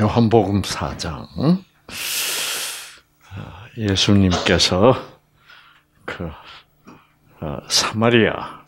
요한복음 4장 예수님께서 그 어, 사마리아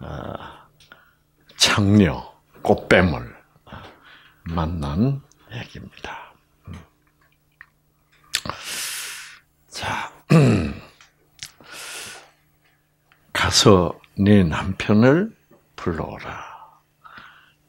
어, 장녀 꽃뱀을 만난 얘기입니다. 자, 가서 네 남편을 불러오라.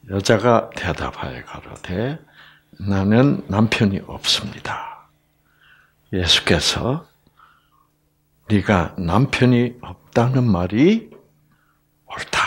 여자가 대답하여 가로되 나는 남편이 없습니다. 예수께서 네가 남편이 없다는 말이 옳다.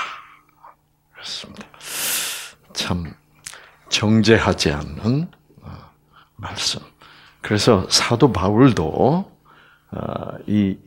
그렇습니다. 참 정제하지 않는 어, 말씀. 그래서 사도 바울도 어, 이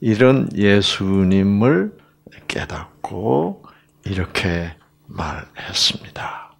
이런 예수님을 깨닫고 이렇게 말했습니다.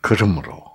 그러므로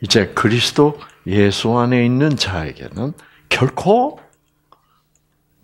이제 그리스도 예수 안에 있는 자에게는 결코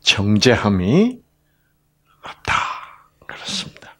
정죄함이 없다. 그렇습니다.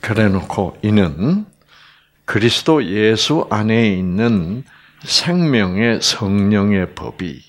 그래 놓고 이는 그리스도 예수 안에 있는 생명의 성령의 법이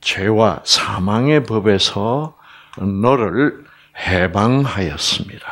죄와 사망의 법에서 너를 해방하였습니다.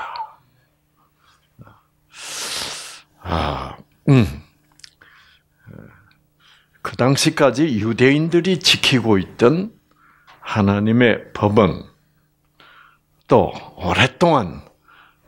아, 음. 그 당시까지 유대인들이 지키고 있던 하나님의 법은 또 오랫동안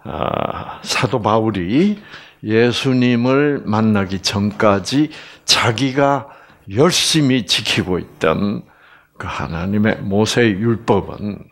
아, 사도 바울이 예수님을 만나기 전까지 자기가 열심히 지키고 있던 그 하나님의 모세 율법은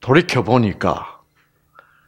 돌이켜 보니까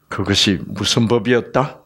그것이 무슨 법이었다?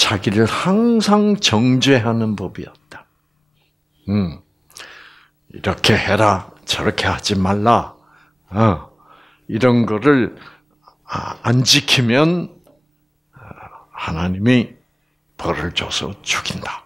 자기를 항상 정죄하는 법이었다. 음, 이렇게 해라, 저렇게 하지 말라. 어, 이런 거를 아, 안 지키면 어, 하나님이 벌을 줘서 죽인다.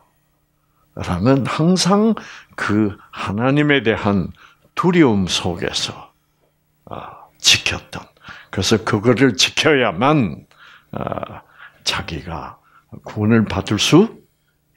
라는 항상 그 하나님에 대한 두려움 속에서 어, 지켰던. 그래서 그거를 지켜야만 자기가 구원을 받을 수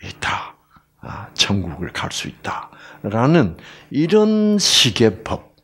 있다. 아, 천국을 갈 수 있다. 라는 이런 식의 법.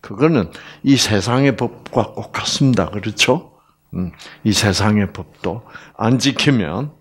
그거는 이 세상의 법과 똑같습니다. 그렇죠? 음, 이 세상의 법도 안 지키면,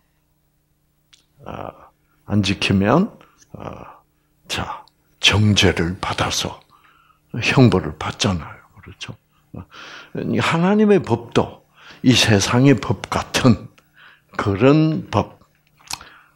아, 안 지키면, 아, 자, 정죄를 받아서 형벌을 받잖아요. 그렇죠? 하나님의 법도 이 세상의 법 같은 그런 법,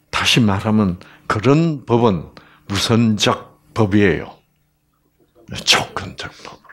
다시 말하면 그런 법은 무선적 법이에요. 조건적 법으로.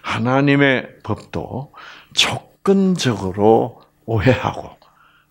하나님의 법도 조건적으로 오해하고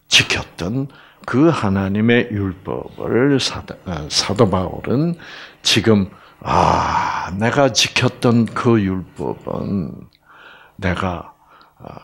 지켰던 그 하나님의 율법을 사도, 어, 사도 바울은 지금 아 내가 지켰던 그 율법은 내가 어,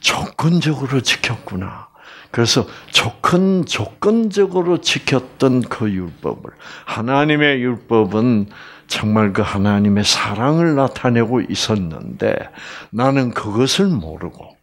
조건적으로 지켰구나. 그래서 조건 조건적으로 지켰던 그 율법을 하나님의 율법은 정말 그 하나님의 사랑을 나타내고 있었는데 나는 그것을 모르고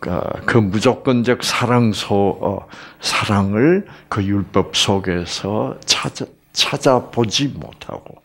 그, 그 무조건적 사랑 소 어, 사랑을 그 율법 속에서 찾아 찾아보지 못하고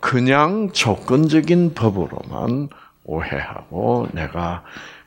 그냥 조건적인 법으로만 오해하고 내가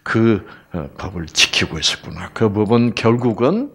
그 어, 법을 지키고 있었구나. 그 법은 결국은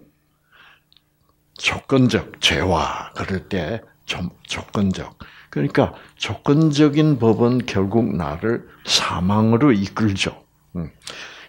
조건적 죄와 그럴 때좀 조건적. 그러니까 조건적인 법은 결국 나를 사망으로 이끌죠. 음.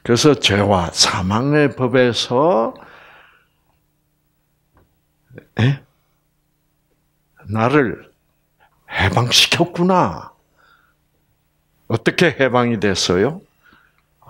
그래서 죄와 사망의 법에서 에? 나를 해방시켰구나. 어떻게 해방이 됐어요?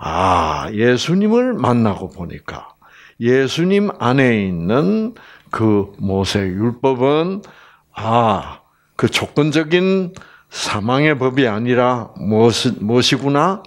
아, 예수님을 만나고 보니까 예수님 안에 있는 그 모세 율법은 아, 그 조건적인 사망의 법이 아니라 무엇, 무엇이구나?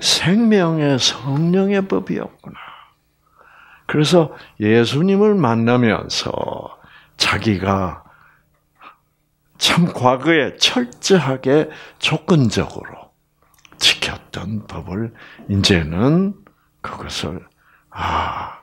생명의 성령의 법이었구나. 그래서 예수님을 만나면서 자기가 참 과거에 철저하게 조건적으로 지켰던 법을 이제는 그것을 아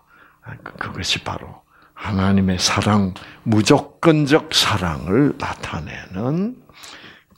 그것이 바로 하나님의 사랑, 무조건적 사랑을 나타내는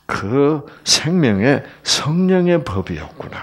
그 생명의 성령의 법이었구나.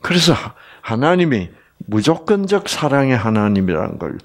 그래서 하나님이 무조건적 사랑의 하나님이라는 걸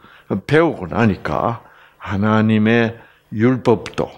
배우고 나니까 하나님의 율법도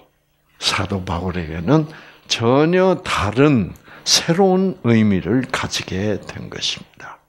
사도 바울에게는 전혀 다른 새로운 의미를 가지게 된 것입니다.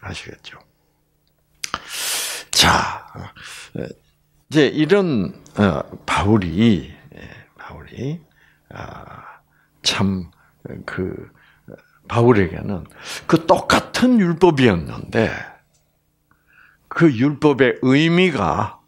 아시겠죠? 자, 이제 이런 어, 바울이 예, 바울이 아, 참그 바울에게는 그 똑같은 율법이었는데 그 율법의 의미가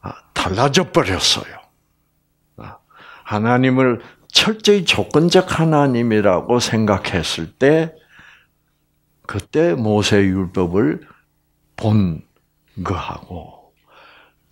아, 달라져 버렸어요. 아, 하나님을 철저히 조건적 하나님이라고 생각했을 때 그때 모세 율법을 본 거하고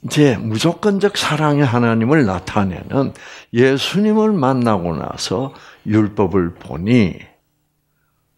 이제 무조건적 사랑의 하나님을 나타내는 예수님을 만나고 나서 율법을 보니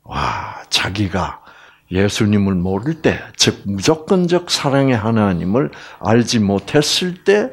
와 자기가 예수님을 모를 때, 즉 무조건적 사랑의 하나님을 알지 못했을 때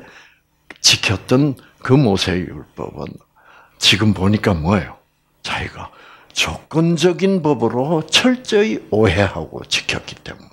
지켰던 그 모세의 율법은 지금 보니까 뭐예요? 자기가 조건적인 법으로 철저히 오해하고 지켰기 때문에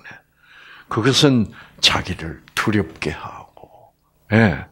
그것은 자기를 두렵게 하고, 예,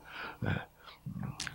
예.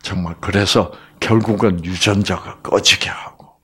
정말 그래서 결국은 유전자가 꺼지게 하고,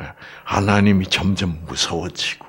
예. 하나님이 점점 무서워지고,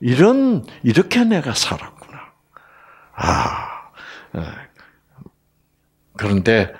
이런 이렇게 내가 살았구나. 아, 예. 그런데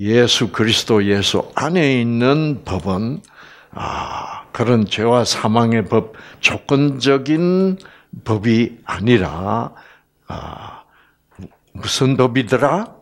예수 그리스도 예수 안에 있는 법은 아, 그런 죄와 사망의 법 조건적인 법이 아니라 아, 무슨 법이더라?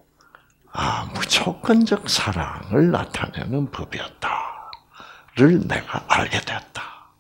아, 무조건적 사랑을 나타내는 법이었다를 내가 알게 됐다.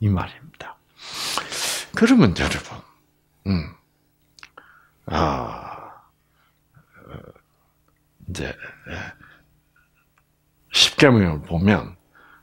이 말입니다. 그러면 여러분, 음, 아, 이제 십계명을 보면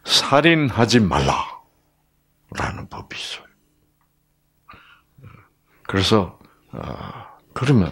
살인하지 말라라는 법이 있어요. 그래서 아, 그러면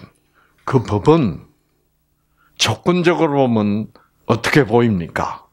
그 법은 조건적으로 보면 어떻게 보입니까?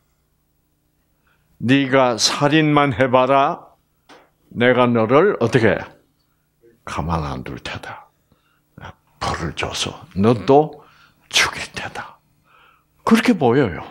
네가 살인만 해봐라. 내가 너를 어떻게 가만 안 둘 테다. 벌을 줘서 너도 죽일 테다. 그렇게 보여요.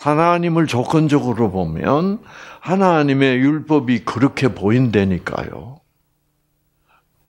하나님을 조건적으로 보면 하나님의 율법이 그렇게 보인다니까요.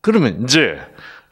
그러면 이제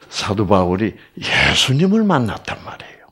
사도 바울이 예수님을 만났단 말이에요.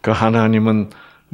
그 하나님은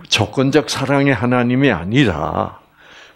조건적 사랑의 하나님이 아니라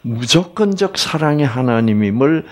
무조건적 사랑의 하나님임을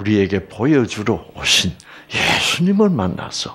우리에게 보여주러 오신 예수님을 만나서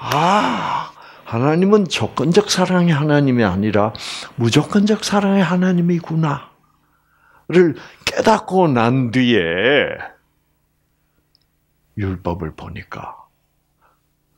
아 하나님은 조건적 사랑의 하나님이 아니라 무조건적 사랑의 하나님이구나를 깨닫고 난 뒤에 율법을 보니까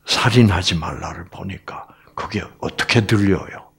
살인하지 말라를 보니까 그게 어떻게 들려요?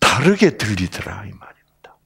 다르게 들리더라 이 말입니다.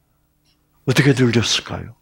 어떻게 들렸을까요?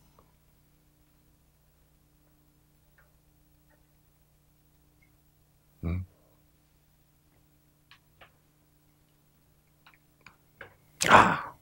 음. 아.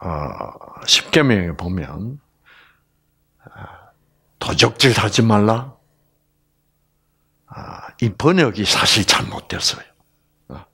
아, 십계명에 보면 도적질 하지 말라. 아, 이 번역이 사실 잘못됐어요. 어,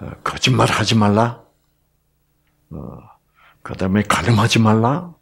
어, 거짓말 하지 말라. 어, 그 다음에 가늠하지 말라.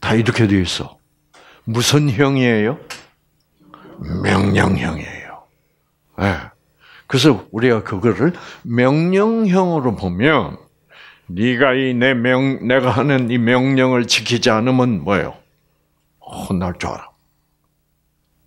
다 이렇게 되어 있어. 무슨 형이에요? 명령형이에요. 네. 그래서 우리가 그거를 명령형으로 보면 네가 이 내 명, 내가 하는 이 명령을 지키지 않으면 뭐예요? 혼날 줄 알아.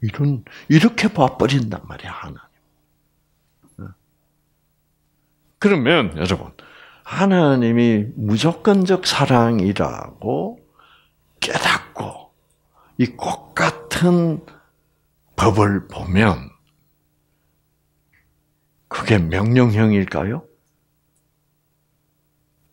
이런, 이렇게 봐버린단 말이야, 하나님. 그러면, 여러분, 하나님이 무조건적 사랑이라고 깨닫고, 이 똑같은 법을 보면, 그게 명령형일까요?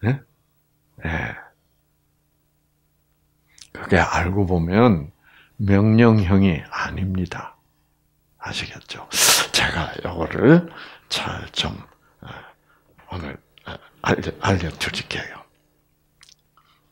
네? 네. 그게 알고 보면 명령형이 아닙니다. 아시겠죠? 제가 이거를 잘좀 어, 오늘 어, 알려, 알려드릴게요.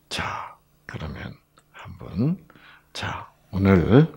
자, 그러면 한번, 자, 오늘,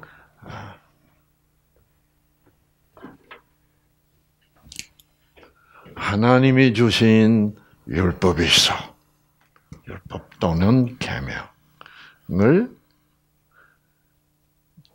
하나님이 주신 율법이 있어. 율법 또는 계명을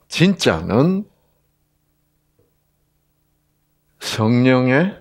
진짜는 성령의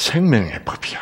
생명의 법이야.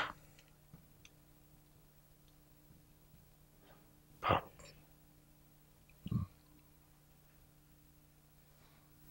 법.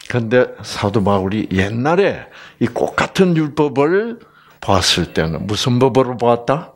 근데 사도 바울이 옛날에 이 똑같은 율법을 봤을 때는 무슨 법으로 보았다?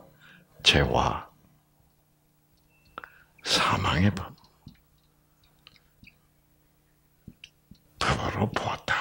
죄와 사망의 법. 법으로 보았다.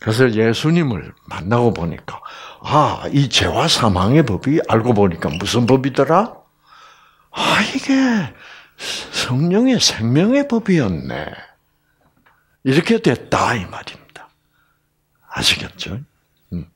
그래서 예수님을 만나고 보니까, 아, 이 죄와 사망의 법이 알고 보니까 무슨 법이더라? 아, 이게 성령의 생명의 법이었네. 이렇게 됐다, 이 말입니다. 아시겠죠? 음.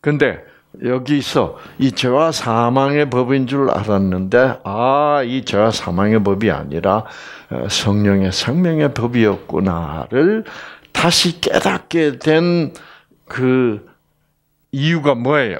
근데, 여기서 이 죄와 사망의 법인 줄 알았는데 아, 이 죄와 사망의 법이 아니라 어, 성령의 생명의 법이었구나를 다시 깨닫게 된 그 이유가 뭐예요?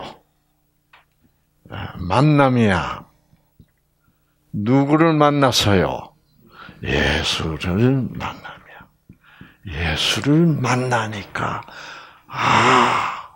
아, 만남이야. 누구를 만나서요? 예수를 만나며. 예수를 만나니까, 아,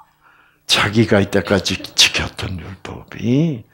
자기가 이때까지 지켰던 율법이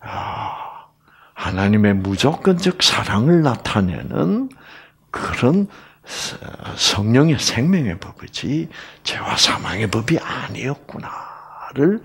아, 하나님의 무조건적 사랑을 나타내는 그런 성령의 생명의 법이지 죄와 사망의 법이 아니었구나를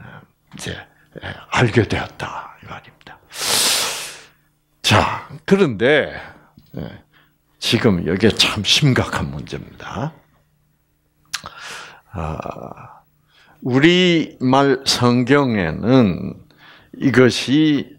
어, 이제 알게 되었다 이 말입니다. 자 그런데 지금 여기에 참 심각한 문제입니다. 아, 우리 말 성경에는 이것이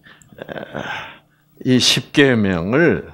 이 십계명을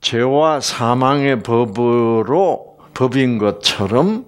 죄와 사망의 법으로 법인 것처럼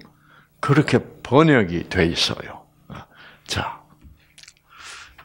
그렇게 번역이 돼 있어요. 자,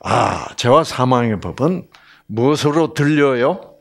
아 죄와 사망의 법은 무엇으로 들려요?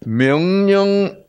명령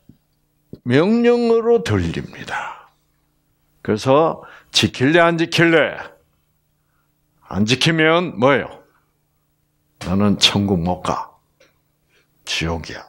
명령으로 들립니다. 그래서 지킬래 안 지킬래 안 지키면 뭐예요? 나는 천국 못 가. 지옥이야.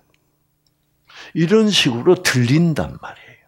이런 식으로 들린단 말이에요.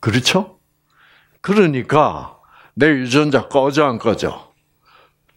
그렇죠? 그러니까 내 유전자 꺼져 안 꺼져?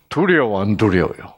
두려워 안 두려워요?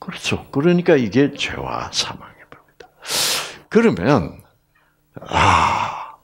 그렇죠. 그러니까 이게 죄와 사망의 법이다. 그러면 아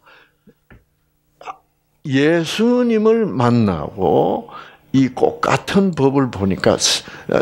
예수님을 만나고 이꼭 같은 법을 보니까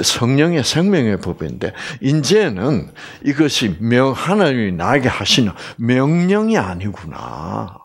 성령의 생명의 법인데 이제는 이것이 명 하나님이 나에게 하시는 명령이 아니구나.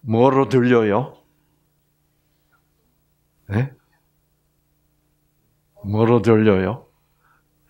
뭐로 들려요? 네? 뭐로 들려요?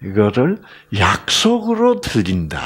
이거를 약속으로 들린다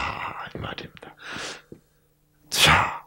이 말입니다. 자,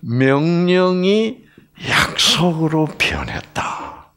명령이 약속으로 변했다.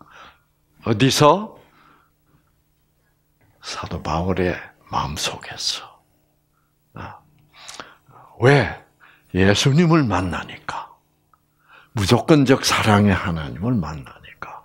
어디서? 사도 바울의 마음속에서. 아, 왜? 예수님을 만나니까. 무조건적 사랑의 하나님을 만나니까.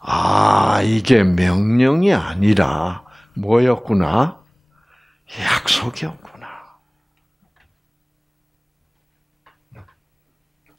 아, 이게 명령이 아니라 뭐였구나? 약속이었구나.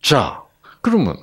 자, 그러면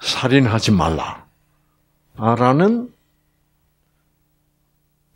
살인하지 말라. 라는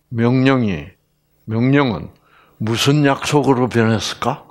명령이, 명령은 무슨 약속으로 변했을까?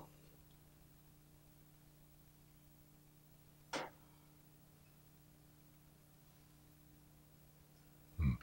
음.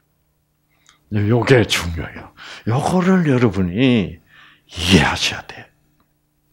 요게 중요해요. 요거를 여러분이 이해하셔야 돼.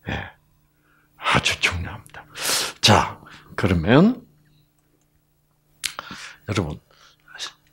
네. 아주 중요합니다. 자, 그러면 여러분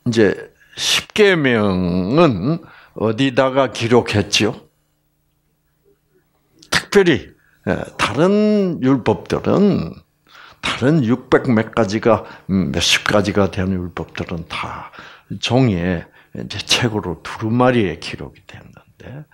이제 십계명은 어디다가 기록했죠? 특별히 예, 다른 율법들은 다른 600 몇 가지가 음, 몇십 가지가 되는 율법들은 다 종이에 이제 책으로 두루마리에 기록이 됐는데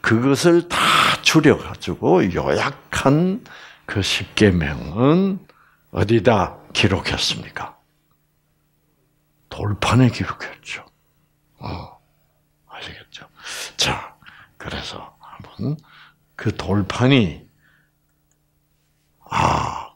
그것을 다 줄여 가지고 요약한 그 십계명은 어디다 기록했습니까? 돌판에 기록했죠. 어, 아시겠죠? 자, 그래서 한번 그 돌판이 아,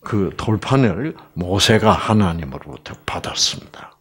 그 돌판을 모세가 하나님으로부터 받았습니다.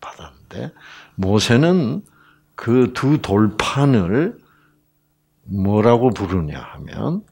받았는데 모세는 그 두 돌판을 뭐라고 부르냐 하면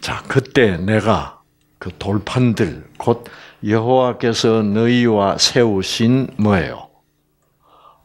자, 그때 내가 그 돌판들 곧 여호와께서 너희와 세우신 뭐예요?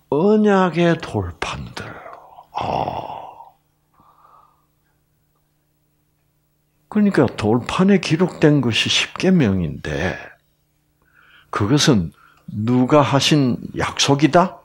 언약의 돌판들. 아. 그러니까 돌판에 기록된 것이 십계명인데 그것은 누가 하신 약속이다?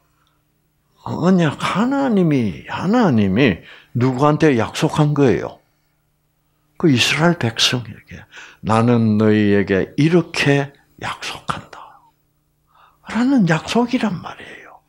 언약 하나님이 하나님이 누구한테 약속한 거예요? 그 이스라엘 백성에게 나는 너희에게 이렇게 약속한다. 라는 약속이란 말이에요.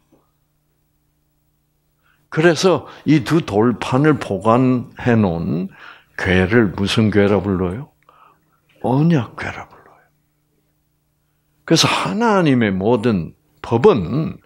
그래서 이 두 돌판을 보관해 놓은 괴를 무슨 괴라 불러요? 언약괴라 불러요. 그래서 하나님의 모든 법은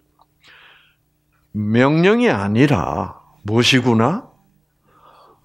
명령이 아니라 무엇이구나?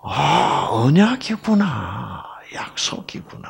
아, 언약이구나. 약속이구나.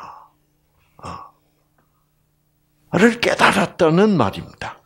아. 를 깨달았다는 말입니다.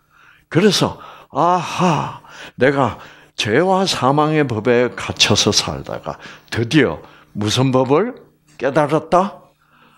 그래서, 아하, 내가 죄와 사망의 법에 갇혀서 살다가 드디어 무슨 법을 깨달았다?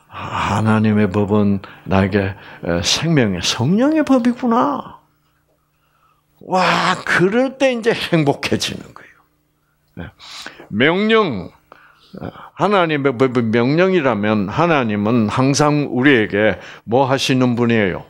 하나님의 법은 나에게 생명의 성령의 법이구나. 와, 그럴 때 이제 행복해지는 거예요. 네. 명령, 하나님의 법이 명령이라면 하나님은 항상 우리에게 뭐 하시는 분이에요?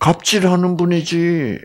갑질하는 분이지.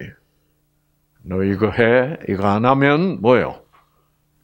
너 이거 해, 이거 안 하면 뭐요?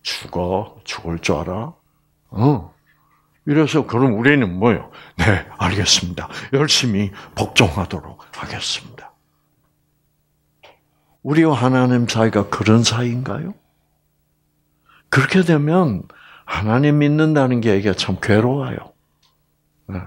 죽어, 죽을 줄 알아? 어. 이래서 그럼 우리는 뭐요? 네, 알겠습니다. 열심히 복종하도록 하겠습니다. 우리와 하나님 사이가 그런 사이인가요? 그렇게 되면 하나님 믿는다는 게 이게 참 괴로워요. 네.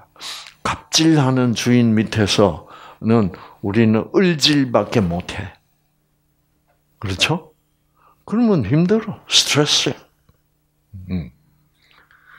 갑질하는 주인 밑에서는 우리는 을질밖에 못해. 그렇죠? 그러면 힘들어. 스트레스야. 음.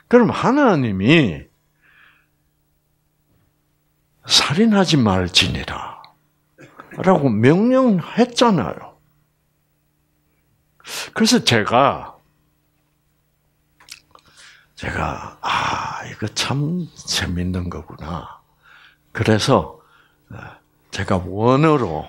그럼 하나님이 살인하지 말지니라. 라고 명령했잖아요. 그래서 제가, 제가, 아, 이거 참 재밌는 거구나. 그래서 어, 제가 원어로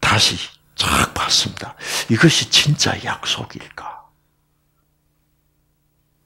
다시 쫙 봤습니다. 이것이 진짜 약속일까?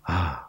아.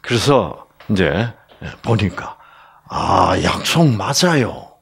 그래서 이제 보니까 아, 약속 맞아요.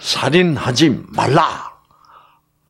살인하지 말라.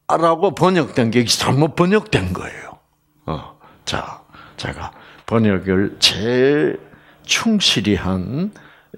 라고 번역된 게 잘못 번역된 거예요. 어, 자, 제가 번역을 제일 충실히 한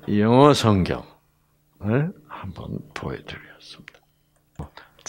영어 성경을 한번 보여드렸습니다.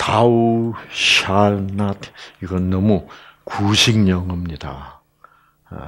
Thou shall not. 이건 너무 구식 영어입니다.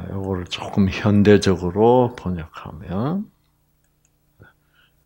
이거를 조금 현대적으로 번역하면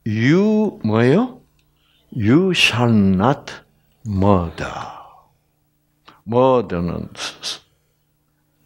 You 뭐예요? You shall not murder. murder는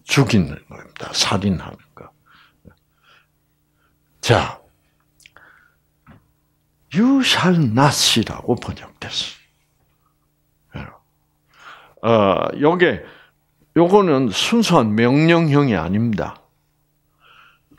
죽이는 겁니다. 살인하는 거. 자, you shall not이라고 번역됐어. 어, 요게, 요거는 순수한 명령형이 아닙니다.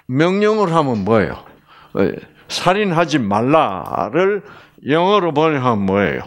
명령을 하면 뭐예요? 어, 살인하지 말라를 영어로 번역하면 뭐예요?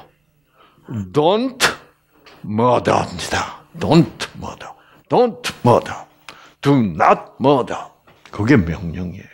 Don't murder입니다. Don't murder. Don't murder. Do not murder. 그게 명령이에요.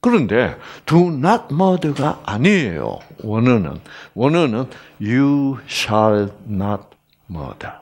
그런데 do not murder가 아니에요. 원어는 원어는 you shall not murder.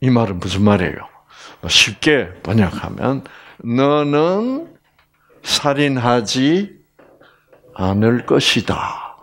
이 말은 무슨 말이에요? 쉽게 번역하면 너는 살인하지 않을 것이다.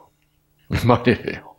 이 말이에요.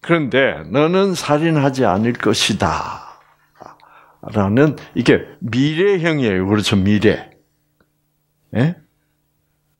그런데 너는 살인하지 않을 것이다. 라는 이게 미래형이에요. 그렇죠. 미래. 예?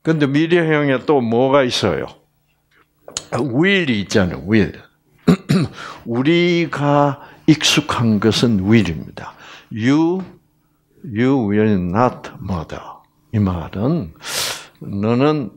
근데 미래형에 또 뭐가 있어요? will이 있잖아요. will. 우리가 익숙한 것은 will입니다. You, you will not murder. 이 말은 너는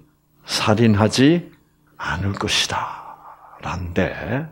살인하지 않을 것이다. 란데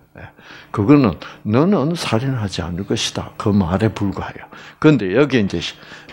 그거는 너는 살인하지 않을 것이다. 그 말에 불과해요. 그런데 여기 이제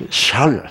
샬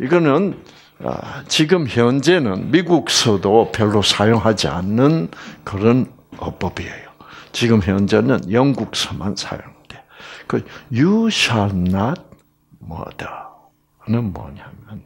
이거는 아, 지금 현재는 미국서도 별로 사용하지 않는 그런 어법이에요. 지금 현재는 영국서만 사용돼. 그 you shall not murder는 뭐냐면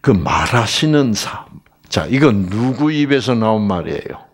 그 말하시는 삶. 자, 이건 누구 입에서 나온 말이에요?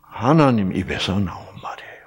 하나님 입에서 나온 말이에요.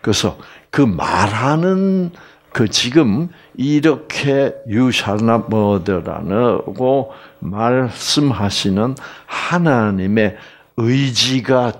그래서 그 말하는 그 지금 이렇게 유샬나 머드라고 말씀하시는 하나님의 의지가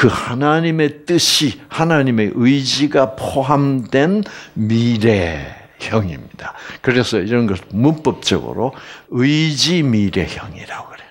그 하나님의 뜻이 하나님의 의지가 포함된 미래형입니다. 그래서 이런 것 문법적으로 의지 미래형이라고 그래.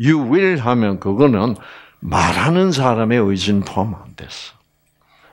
You will 하면 그거는 말하는 사람의 의지는 포함 안 됐어.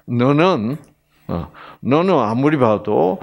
너는 어, 너는 아무리 봐도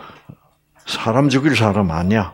사람 죽일 사람 아니야.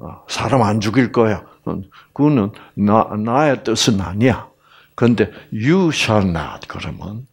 어, 사람 안 죽일 거야. 어, 그거는 나, 나의 뜻은 아니야. 그런데 you shall not 그러면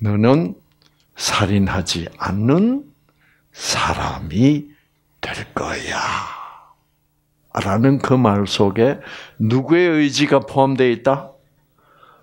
너는 살인하지 않는 사람이 될 거야. 라는 그 말 속에 누구의 의지가 포함되어 있다?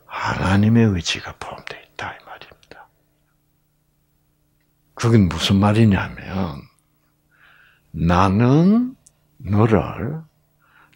하나님의 의지가 포함되어 있다 이 말입니다. 그건 무슨 말이냐면 나는 너를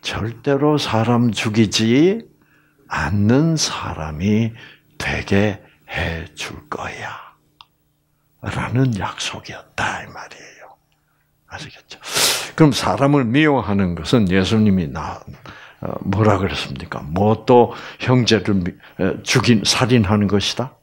절대로 사람 죽이지 않는 사람이 되게 해 줄 거야. 라는 약속이었다 이 말이에요. 아시겠죠? 그럼 사람을 미워하는 것은 예수님이 나 어, 뭐라 그랬습니까? 뭐 또 형제를 죽인 살인하는 것이다.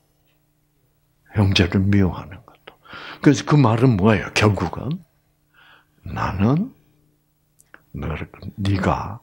형제를 미워하는 것도. 그래서 그 말은 뭐예요? 결국은 나는 네가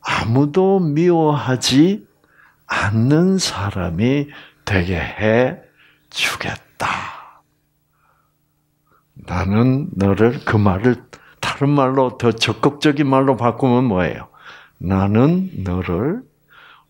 아무도 미워하지 않는 사람이 되게 해 주겠다. 나는 너를 그 말을 다른 말로 더 적극적인 말로 바꾸면 뭐예요? 나는 너를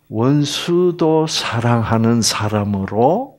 원수도 사랑하는 사람으로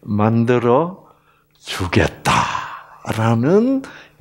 만들어 주겠다라는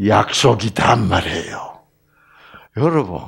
약속이단 말이에요. 여러분,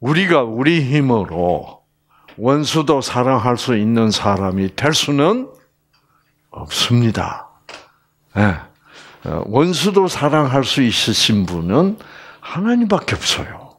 우리가 우리 힘으로 원수도 사랑할 수 있는 사람이 될 수는 없습니다. 네. 원수도 사랑할 수 있으신 분은 하나님밖에 없어요.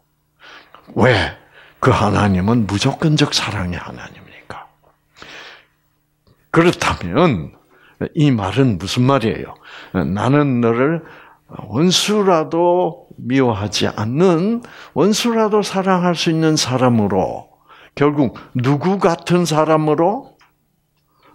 왜? 그 하나님은 무조건적 사랑의 하나님이니까. 그렇다면 이 말은 무슨 말이에요? 나는 너를 원수라도 미워하지 않는 원수라도 사랑할 수 있는 사람으로 결국 누구 같은 사람으로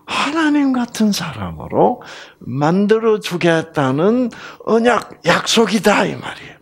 하나님 같은 사람으로 만들어 주겠다는 언약 약속이다 이 말이에요.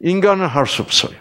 인간은 할 수 없어요.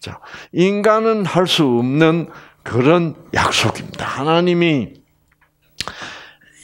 자, 인간은 할 수 없는 그런 약속입니다. 하나님이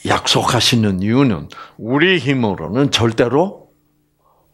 약속하시는 이유는 우리 힘으로는 절대로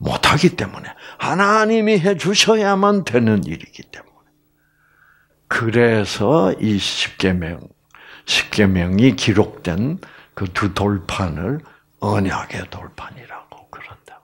못하기 때문에 하나님이 해 주셔야만 되는 일이기 때문에. 그래서 이 십계명 십계명이 기록된 그 두 돌판을 언약의 돌판이라고 그런다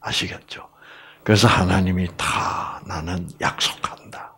아시겠죠? 그래서 하나님이 다 나는 약속한다.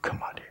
그 말이.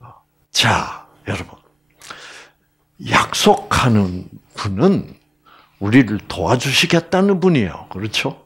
어. 자, 여러분. 약속하는 분은 우리를 도와주시겠다는 분이에요. 그렇죠?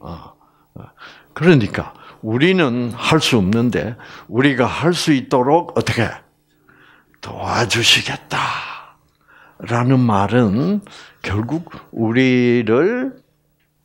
아, 아. 그러니까 우리는 할 수 없는데 우리가 할 수 있도록 어떻게 도와주시겠다. 라는 말은 결국 우리를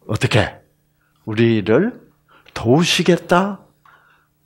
어떻게 우리를 도우시겠다.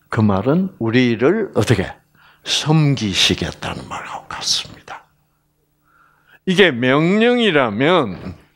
그 말은 우리를 어떻게 섬기시겠다는 말하고 같습니다. 이게 명령이라면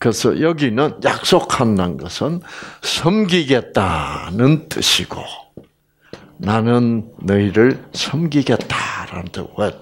그래서 여기는 약속한다는 것은 섬기겠다는 뜻이고 나는 너희를 섬기겠다라는 뜻. 왜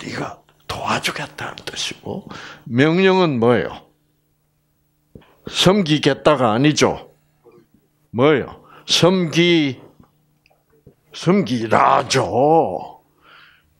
네가 도와주겠다는 뜻이고 명령은 뭐예요? 섬기겠다가 아니죠. 뭐예요? 섬기 섬기라죠.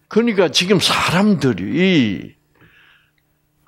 그러니까 지금 사람들이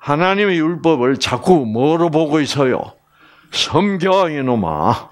하나님의 율법을 자꾸 뭐로 보고 있어요? 섬겨 이놈아.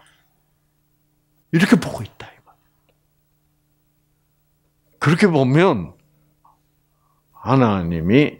이렇게 보고 있다. 그렇게 보면 하나님이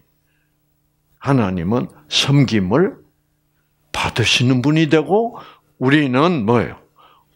하나님은 섬김을 받으시는 분이 되고 우리는 뭐예요?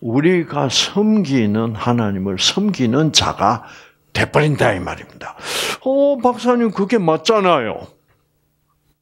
우리가 섬기는 하나님을 섬기는 자가 돼버린다 이 말입니다. 어 박사님 그게 맞잖아요.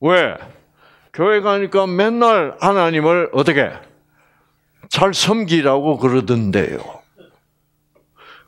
왜? 교회 가니까 맨날 하나님을 어떻게 잘 섬기라고 그러던데요.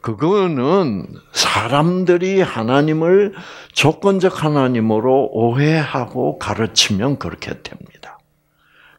그거는 사람들이 하나님을 조건적 하나님으로 오해하고 가르치면 그렇게 됩니다.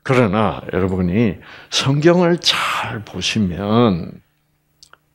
그러나 여러분이 성경을 잘 보시면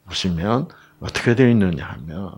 보시면 어떻게 되어 있느냐 하면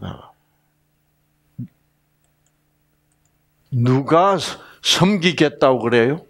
어, 누가 섬기겠다고 그래요?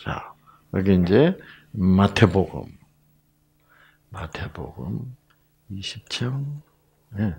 자, 여기 이제 마태복음. 마태복음 20장. 네.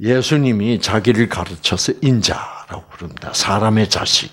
예수님이 자기를 가르쳐서 인자라고 부릅니다. 사람의 자식.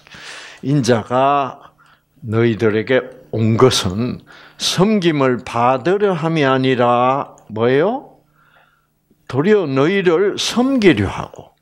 인자가 너희들에게 온 것은 섬김을 받으려 함이 아니라 뭐예요? 도리어 너희를 섬기려 하고.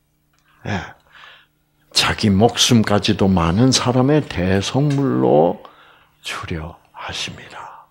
예. 자기 목숨까지도 많은 사람의 대성물로 주려 하십니다.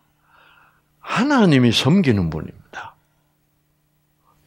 하나님이 섬기는 분입니다.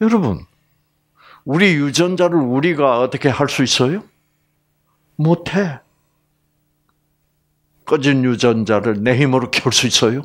여러분, 우리 유전자를 우리가 어떻게 할 수 있어요? 못해. 꺼진 유전자를 내 힘으로 켤 수 있어요?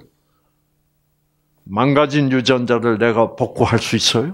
망가진 유전자를 내가 복구할 수 있어요?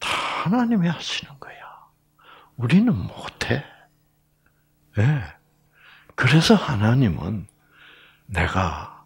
다 하나님이 하시는. 우리는 못해. 예. 네. 그래서 하나님은 내가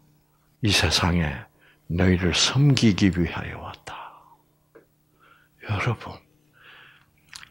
이 세상에 너희를 섬기기 위하여 왔다. 여러분,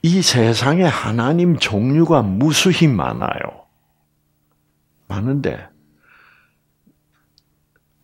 이 세상에 하나님 종류가 무수히 많아요. 많은데,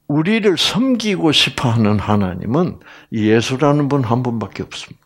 우리를 섬기고 싶어 하는 하나님은 예수라는 분 한 분밖에 없습니다.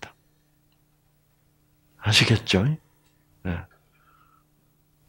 아시겠죠? 네.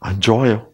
안 좋아요?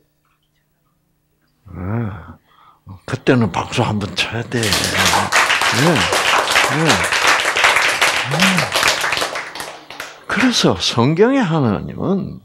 네. 그때는 박수 한번 쳐야 돼. 네. 네. 그래서 성경의 하나님은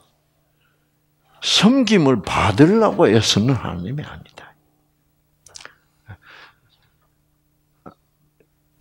섬김을 받으려고 애쓰는 하나님이 아니다.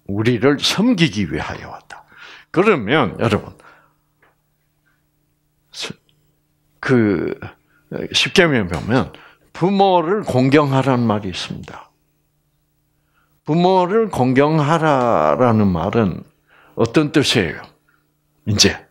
우리를 섬기기 위하여 왔다. 그러면 여러분 그 십계명에 보면 부모를 공경하라는 말이 있습니다. 부모를 공경하라라는 말은 어떤 뜻이에요? 이제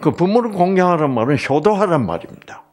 그 부모를 공경하라는 말은 효도하란 말입니다.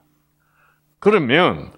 그러면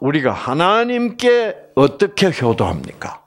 우리가 하나님께 어떻게 효도합니까?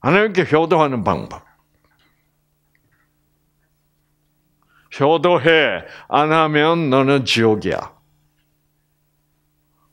하나님께 효도하는 방법. 효도해. 안 하면 너는 지옥이야.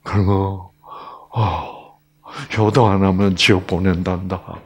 그러면, 어, 효도 안 하면 지옥 보낸단다.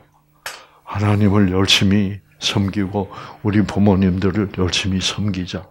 하나님을 열심히 섬기고 우리 부모님들을 열심히 섬기자.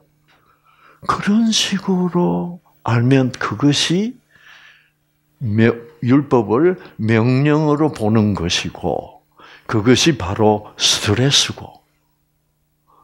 그런 식으로 알면 그것이 율법을 명령으로 보는 것이고 그것이 바로 스트레스고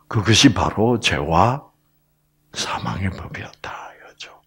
그것이 바로 죄와 사망의 법이었다 이거죠.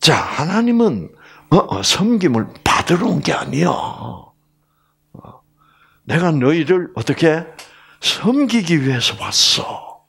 자, 하나님은 어, 어, 섬김을 받으러 온 게 아니야. 어, 내가 너희를 어떻게 섬기기 위해서 왔어.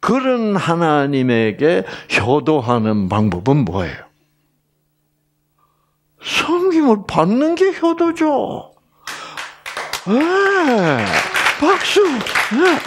그런 하나님에게 효도하는 방법은 뭐예요? 섬김을 받는 게 효도죠. 네, 박수. 네.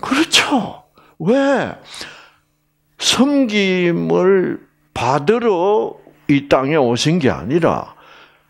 그렇죠. 왜? 섬김을 받으러 이 땅에 오신 게 아니라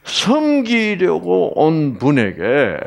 섬기려고 온 분에게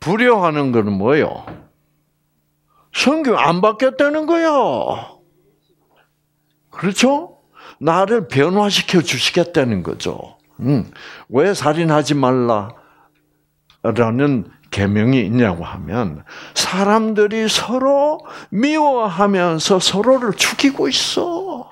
불효하는 것은 뭐예요? 섬김 안 받겠다는 거요. 그렇죠? 나를 변화시켜 주시겠다는 거죠. 음, 왜 살인하지 말라 라는 계명이 있냐고 하면 사람들이 서로 미워하면서 서로를 죽이고 있어.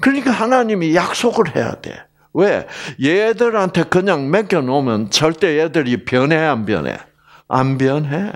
그러니까 하나님이 약속을 해야 돼. 왜? 얘들한테 그냥 맡겨놓으면 절대 얘들이 변해, 안 변해? 안 변해.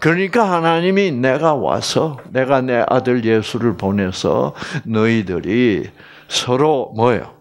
그러니까 하나님이 내가 와서, 내가 내 아들 예수를 보내서 너희들이 서로 뭐예요?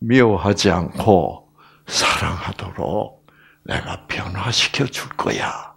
미워하지 않고 사랑하도록 내가 변화시켜 줄 거야.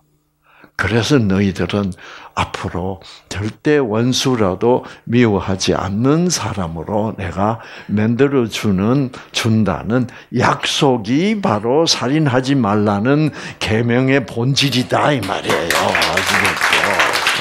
그래서 너희들은 앞으로 절대 원수라도 미워하지 않는 사람으로 내가 만들어 주는 준다는 약속이 바로 살인하지 말라는 계명의 본질이다 이 말이에요. 아시겠죠?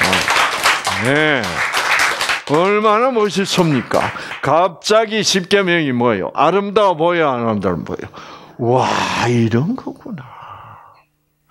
어. 네. 얼마나 멋있습니까? 갑자기 십계명이 뭐예요? 아름다워 보여, 안 아름다워 보여? 와, 이런 거구나.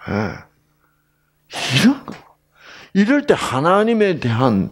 네. 이런 거. 이럴 때 하나님에 대한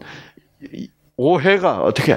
오해가 어떻게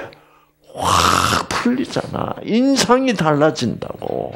확 풀리잖아. 인상이 달라진다고.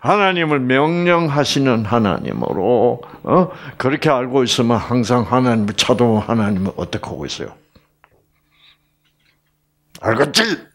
하나님을 명령하시는 하나님으로 어? 그렇게 알고 있으면 항상 하나님을 찾아온 하나님을 어떻게 하고 있어요? 알겠지?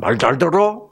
말 잘 들어?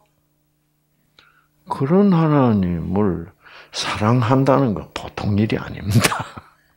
그런 하나님을 사랑한다는 건 보통 일이 아닙니다.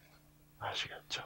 아시겠죠?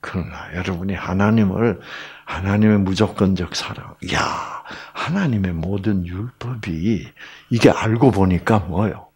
그러나 여러분이 하나님을 하나님의 무조건적 사랑. 야, 하나님의 모든 율법이 이게 알고 보니까 뭐요?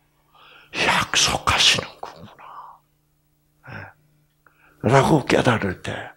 약속하시는 거구나. 네. 라고 깨달을 때,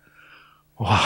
와,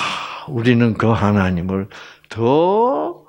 우리는 그 하나님을 더,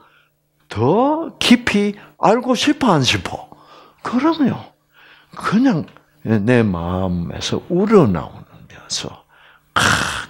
더 깊이 알고 싶어, 안 싶어? 그러면 그냥 내 마음에서 우러나오면서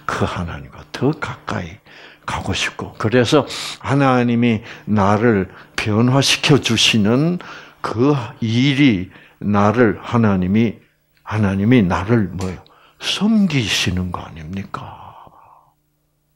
그 하나님과 더 가까이 가고 싶고 그래서 하나님이 나를 변화시켜 주시는 그 일이 나를 하나님이 하나님이 나를 뭐요 섬기시는 거 아닙니까?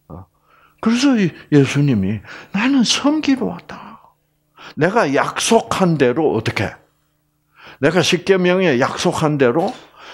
어? 그래서 예수님이 나는 섬기러 왔다. 내가 약속한 대로 어떻게 내가 십계명에 약속한 대로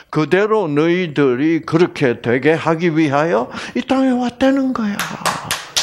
그대로 너희들이 그렇게 되게 하기 위하여 이 땅에 왔다는 거야.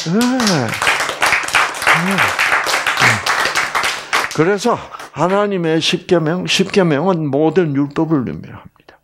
네. 네. 그래서 하나님의 십계명, 십계명은 모든 율법을 의미합니다.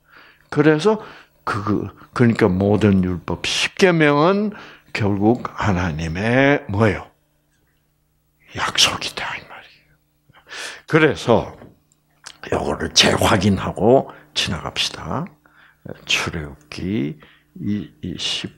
그래서 그 그러니까 모든 율법 십계명은 결국 하나님의 뭐예요? 약속이다. 그래서 요거를 재확인하고 지나갑시다. 출애굽기 10,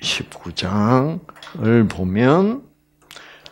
19장을 보면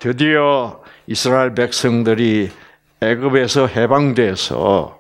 드디어 이스라엘 백성들이 애굽에서 해방돼서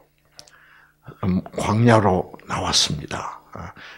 음, 광야로 나왔습니다.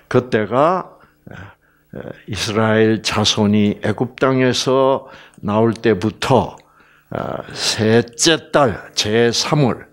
그때가 이스라엘 자손이 애굽 땅에서 나올 때부터 어, 셋째 달 제3월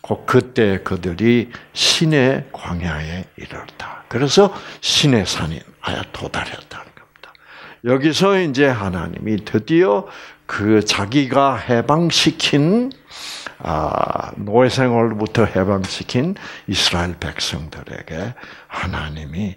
곧 그때 그들이 신의 광야에 이르렀다. 그래서 신의 산에 아야 도달했다는 겁니다. 여기서 이제 하나님이 드디어 그 자기가 해방시킨 아, 노예 생활부터 해방시킨 이스라엘 백성들에게 하나님이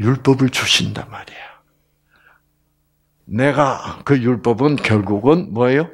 율법을 주신단 말이야. 내가 그 율법은 결국은 뭐예요?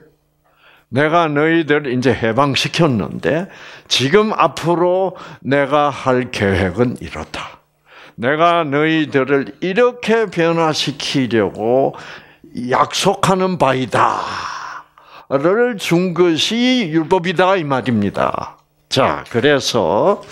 내가 너희들 이제 해방시켰는데 지금 앞으로 내가 할 계획은 이렇다. 내가 너희들을 이렇게 변화시키려고 약속하는 바이다. 를 준 것이 율법이다 이 말입니다. 자, 그래서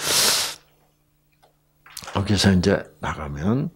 여기서 이제 나가면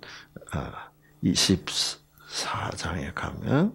24장에 어, 가면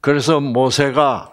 그래서 모세가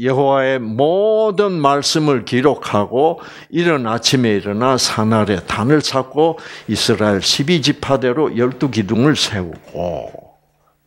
여호와의 모든 말씀을 기록하고 이른 아침에 일어나 산 아래 단을 쌓고 이스라엘 12지파대로 열두 기둥을 세우고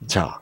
자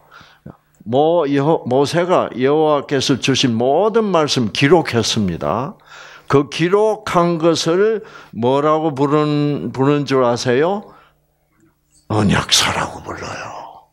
모, 모세가 여호와께서 주신 모든 말씀 기록했습니다. 그 기록한 것을 뭐라고 부른, 부른 줄 아세요? 언약서라고 불러요.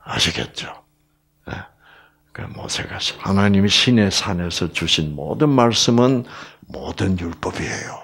아시겠죠? 네. 그 모세가 하나님이 신의 산에서 주신 모든 말씀은 모든 율법이에요.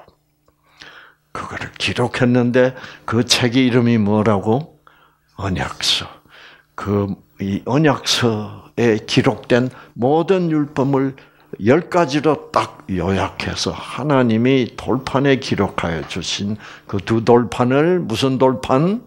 그거를 기록했는데 그 책의 이름이 뭐라고? 언약서. 그 이 언약서에 기록된 모든 율법을 열 가지로 딱 요약해서 하나님이 돌판에 기록하여 주신 그 두 돌판을 무슨 돌판?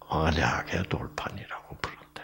언약의 돌판이라고 부른다.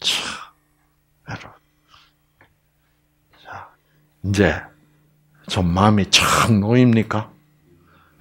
자, 여러분. 자, 이제 좀 마음이 착 놓입니까?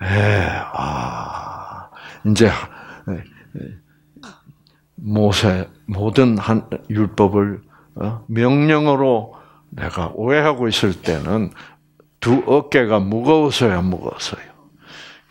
예, 아, 이제 모세 모든 한 율법을 어, 명령으로 내가 오해하고 있을 때는 두 어깨가 무거워서야 무거워서요.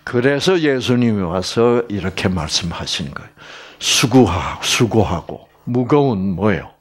그래서 예수님이 와서 이렇게 말씀하신 거예요. 수고하고 수고하고 무거운 뭐예요?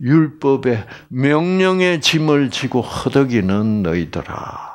율법의 명령의 짐을 지고 허덕이는 너희들아.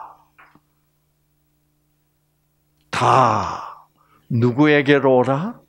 다 누구에게로 오라?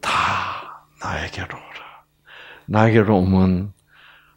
다 나에게로 오라. 나에게로 오면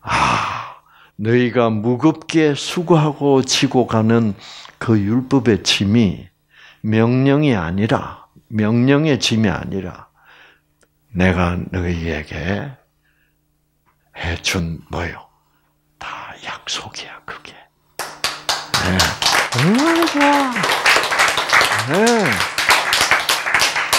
아 너희가 무겁게 수고하고 지고 가는 그 율법의 짐이 명령이 아니라 명령의 짐이 아니라 내가 너희에게 해준 뭐요? 다 약속이야 그게. 네. 네.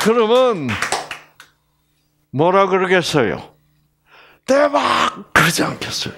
그러면 뭐라 그러겠어요? 대박! 그러지 않겠어요.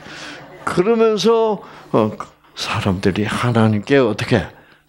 그러면서 어, 사람들이 하나님께 어떻게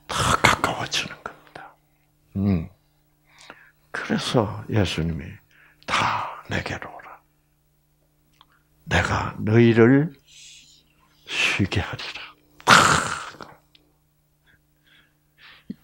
더 가까워지는 겁니다. 음. 그래서 예수님이 다 내게로 오라. 내가 너희를 쉬게 하리라.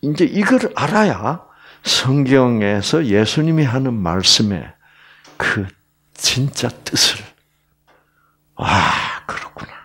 이제 이걸 알아야 성경에서 예수님이 하는 말씀에 그 진짜 뜻을 아 그렇구나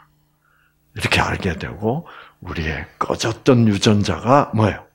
이렇게 알게 되고 우리의 꺼졌던 유전자가 뭐예요?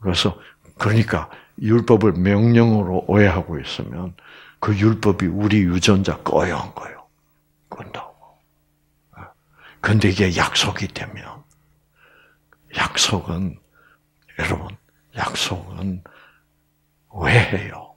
그래서 그러니까 율법을 명령으로 오해하고 있으면 그 율법이 우리 유전자 꺼요 한 거예요. 끈다고. 근데 이게 약속이 되면 약속은 여러분 약속은 왜 해요?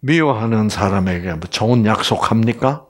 미워하는 사람에게 뭐 좋은 약속합니까?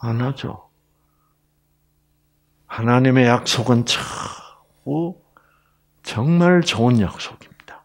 안 하죠. 하나님의 약속은 참 정말 좋은 약속입니다.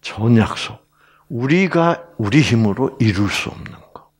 좋은 약속. 우리가 우리 힘으로 이룰 수 없는 거.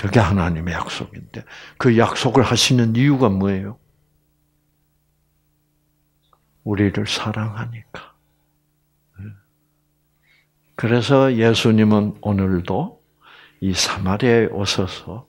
그게 하나님의 약속인데 그 약속을 하시는 이유가 뭐예요? 우리를 사랑하니까. 그래서 예수님은 오늘도 이 사마리아에 오셔서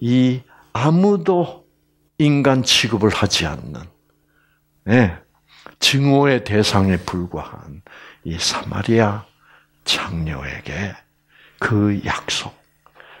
이 아무도 인간 취급을 하지 않는 네, 증오의 대상에 불과한 이 사마리아 장녀에게 그 약속,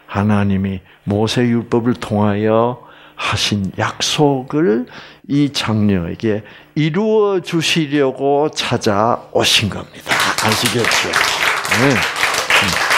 하나님이 모세 율법을 통하여 하신 약속을 이 장녀에게 이루어 주시려고 찾아오신 겁니다. 아시겠죠? 네.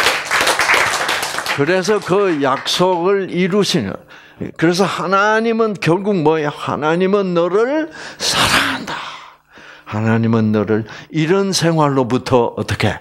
그래서 그 약속을 이루시는. 그래서 하나님은 결국 뭐야? 하나님은 너를 사랑한다. 하나님은 너를 이런 생활로부터 어떻게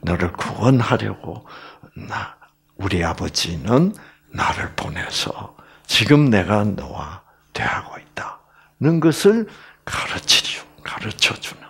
너를 구원하려고 나 우리 아버지는 나를 보내서 지금 내가 너와 대하고 있다는 것을 가르치죠. 가르쳐 주는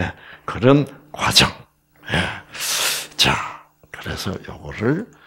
예, 그런 과정. 예. 자, 그래서 요거를 예,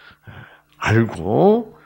알고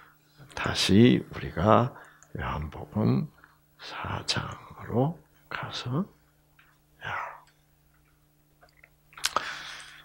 다시 우리가 요한복음 4장으로 가서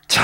자,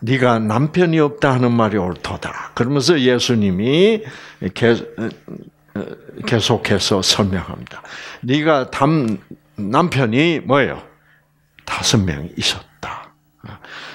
네가 남편이 없다 하는 말이 옳도다. 그러면서 예수님이 계속해서 설명합니다. 네가 담 남편이 뭐예요? 다섯 명 있었다.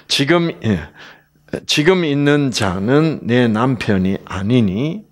지금 예, 지금 있는 자는 내 남편이 아니니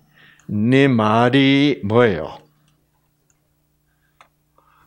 네 말이 뭐예요?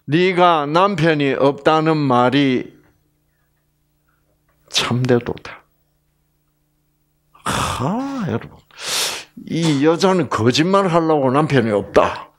네가 남편이 없다는 말이 참되도다. 아, 여러분. 이 여자는 거짓말 하려고 남편이 없다.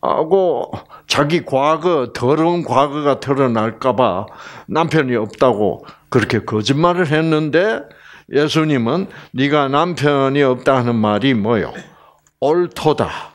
하고 자기 과거 더러운 과거가 드러날까봐 남편이 없다고 그렇게 거짓말을 했는데 예수님은 네가 남편이 없다 하는 말이 뭐요? 옳도다.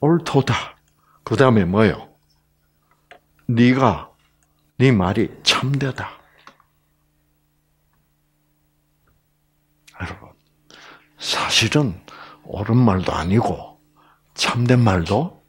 옳도다. 그 다음에 뭐요? 네가 네 말이 참되다. 여러분, 사실은 옳은 말도 아니고 참된 말도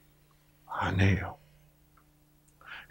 아니에요.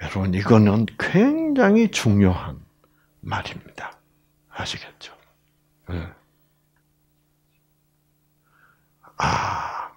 여러분, 이거는 굉장히 중요한 말입니다. 아시겠죠? 네. 아,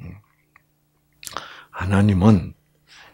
음. 하나님은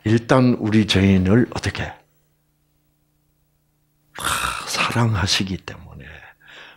일단 우리 죄인을 어떻게 아, 사랑하시기 때문에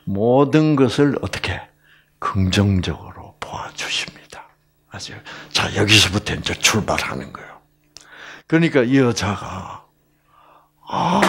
모든 것을 어떻게 긍정적으로 보아주십니다. 아죠? 자 여기서부터 이제 출발하는 거예요. 그러니까 이 여자가 아,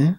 예?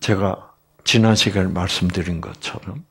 제가 지난 시간에 말씀드린 것처럼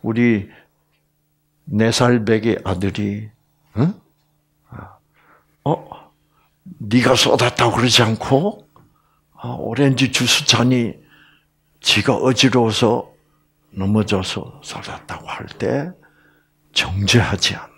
우리 네살 배기 아들이 응? 어? 네가 쏟았다고 그러지 않고 아, 오렌지 주스 잔이 지가 어지러워서 넘어져서 쏟았다고 할 때 정죄하지 말이야.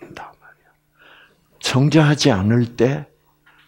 정죄하지 않을 때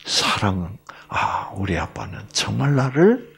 사랑은 아 우리 아빠는 정말 나를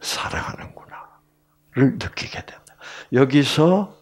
사랑하는구나를 느끼게 됩니다. 여기서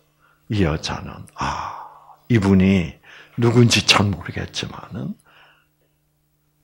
이 여자는 아 이분이 누군지 잘 모르겠지만은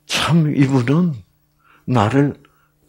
참 이분은 나를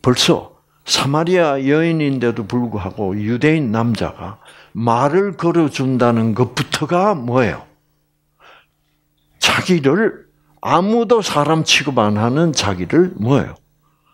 벌써 사마리아 여인인데도 불구하고 유대인 남자가 말을 걸어준다는 것부터가 뭐예요? 자기를 아무도 사람 취급 안 하는 자기를 뭐예요?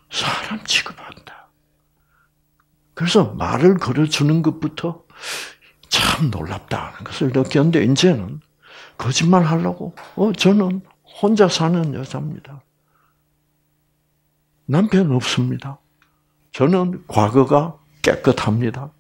사람 취급한다. 그래서 말을 걸어주는 것부터 참 놀랍다는 것을 느꼈는데 이제는 거짓말 하려고? 어, 저는 혼자 사는 여자입니다. 남편 없습니다. 저는 과거가 깨끗합니다.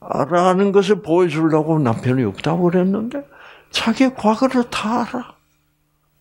라는 것을 보여주려고 남편이 없다고 그랬는데, 자기 과거를 다 알아.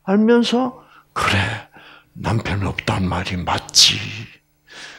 알면서, 그래, 남편 없단 말이 맞지.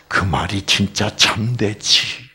그 말이 진짜 참되지.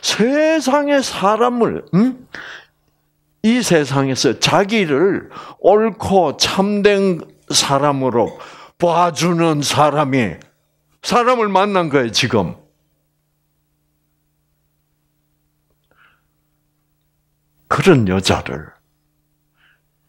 세상의 사람을, 응? 이 세상에서 자기를 옳고 참된 사람으로 봐주는 사람이 사람을 만난 거예요, 지금. 그런 여자를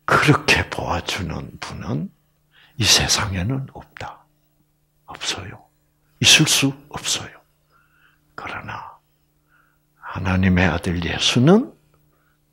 그렇게 보아주는 분은 이 세상에는 없다. 없어요. 있을 수 없어요. 그러나 하나님의 아들 예수는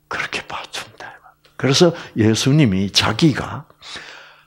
그렇게 봐준다. 그래서 예수님이 자기가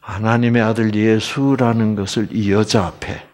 하나님의 아들 예수라는 것을 이 여자 앞에,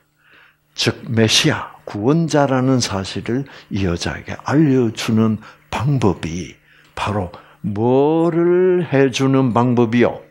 즉, 메시아, 구원자라는 사실을 이 여자에게 알려주는 방법이 바로 뭐를 해주는 방법이요?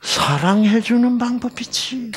사랑해주는 방법이지.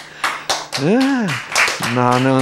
네. 나는,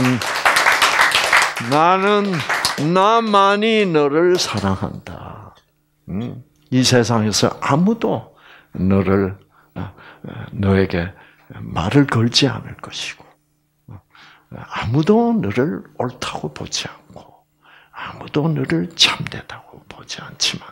나는 나만이 너를 사랑한다. 음. 이 세상에서 아무도 너를 어, 너에게 말을 걸지 않을 것이고 아무도 너를 옳다고 보지 않고 아무도 너를 참되다고 보지 않지만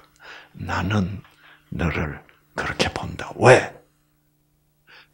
나는 너를 그렇게 본다. 왜?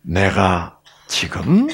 내가 지금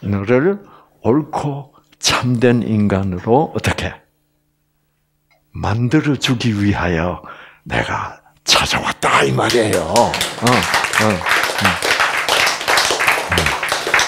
너를 옳고 참된 인간으로 어떻게 만들어 주기 위하여 내가 찾아왔다 이 말이에요. 어, 어, 어.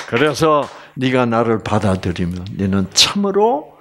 그래서 네가 나를 받아들이면 너는 참으로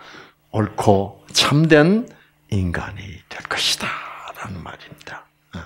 옳고 참된 인간이 될 것이다 라는 말입니다. 어.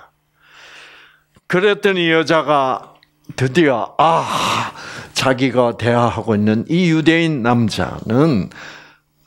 그랬더니 여자가 드디어 아 자기가 대화하고 있는 이 유대인 남자는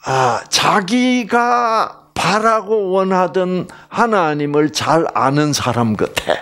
아 자기가 바라고 원하던 하나님을 잘 아는 사람 같아.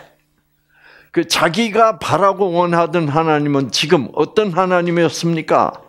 그 자기가 바라고 원하던 하나님은 지금 어떤 하나님이었습니까?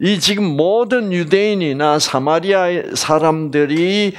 이 지금 모든 유대인이나 사마리아 사람들이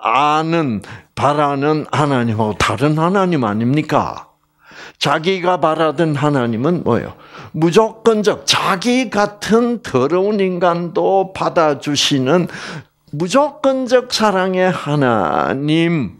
아는 바라는 하나님하고 다른 하나님 아닙니까? 자기가 바라던 하나님은 뭐예요? 무조건적 자기 같은 더러운 인간도 받아주시는 무조건적 사랑의 하나님을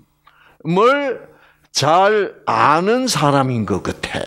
잘 아는 사람인 것 같아.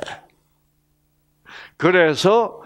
그래서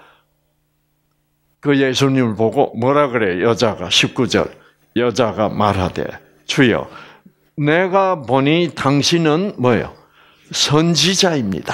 그 예수님을 보고 뭐라 그래? 여자가 19절 여자가 말하되 주여 내가 보니 당신은 뭐예요? 선지자입니다.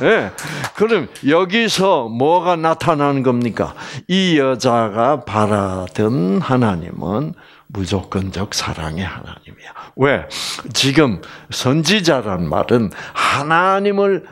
네. 그럼 여기서 뭐가 나타나는 겁니까? 이 여자가 바라던 하나님은 무조건적 사랑의 하나님이야. 왜? 지금 선지자란 말은 하나님을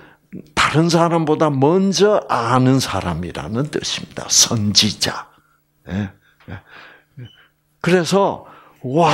다른 사람보다 먼저 아는 사람이라는 뜻입니다. 선지자. 네. 그래서 와,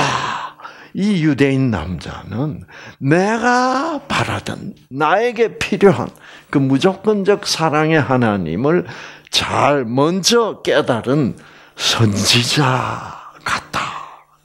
이 유대인 남자는 내가 바라던 나에게 필요한 그 무조건적 사랑의 하나님을 잘 먼저 깨달은 선지자 같다.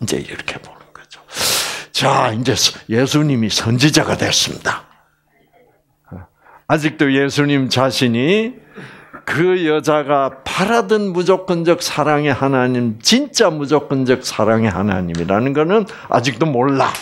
이제 이렇게 보는 거죠. 자, 이제 예수님이 선지자가 됐습니다. 아직도 예수님 자신이 그 여자가 바라던 무조건적 사랑의 하나님, 진짜 무조건적 사랑의 하나님이라는 것은 아직도 몰라.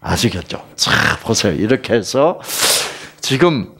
아시겠죠? 자, 보세요. 이렇게 해서 지금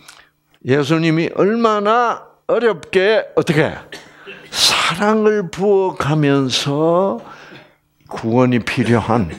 예수님이 얼마나 어렵게 어떻게 사랑을 부어가면서 구원이 필요한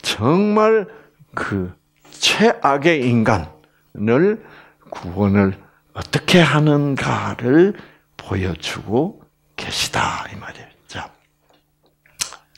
정말 그 최악의 인간을 구원을 어떻게 하는가를 보여주고 계시다 이 말이에요. 자,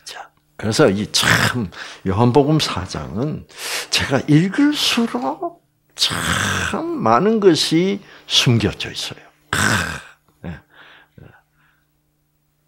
자 그래서 이 참 요한복음 4장은 제가 읽을수록 참 많은 것이 숨겨져 있어요. 네.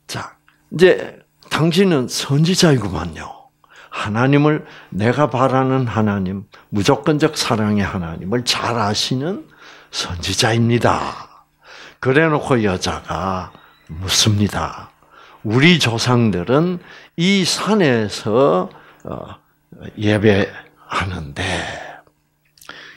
자, 이제 당신은 선지자이구만요. 하나님을 내가 바라는 하나님, 무조건적 사랑의 하나님을 잘 아시는 선지자입니다. 그래 놓고 여자가 묻습니다. 우리 조상들은 이 산에서 어, 예배하는데,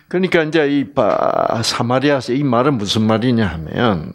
그러니까 이제 이 사마리아서 이 말은 무슨 말이냐 하면,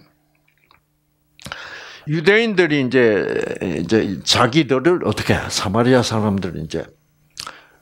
유대인들이 이제 이제 자기들을 어떻게 사마리아 사람들 이제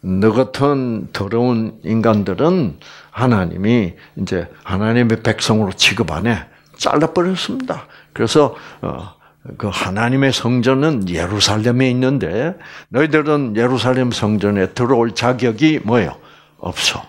너 같은 더러운 인간들은 하나님이 이제 하나님의 백성으로 취급 안 해. 잘라버렸습니다. 그래서, 어, 그 하나님의 성전은 예루살렘에 있는데, 너희들은 예루살렘 성전에 들어올 자격이 뭐예요? 없어.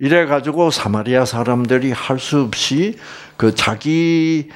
이래 가지고 사마리아 사람들이 할 수 없이 그 자기가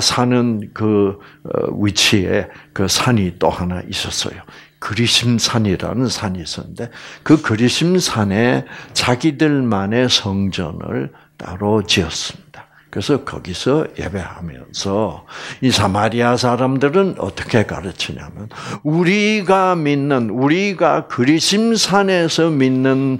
사는 그 어, 위치에 그 산이 또 하나 있었어요. 그리심산이라는 산이 있었는데 그 그리심산에 자기들만의 성전을 따로 지었습니다. 그래서 거기서 예배하면서 이 사마리아 사람들은 어떻게 가르치냐면 우리가 믿는 우리가 그리심산에서 믿는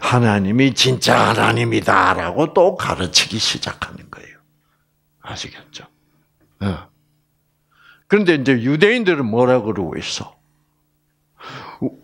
하나님이 진짜 하나님이다라고 또 가르치기 시작하는 거예요. 아시겠죠? 네. 그런데 이제 유대인들은 뭐라 그러고 있어?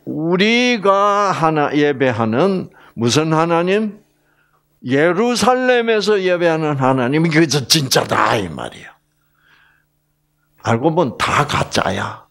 우리가 하나 예배하는 무슨 하나님? 예루살렘에서 예배하는 하나님이 그래서 진짜다 이 말이야. 알고 보면 다 가짜야.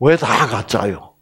왜 다 가짜요?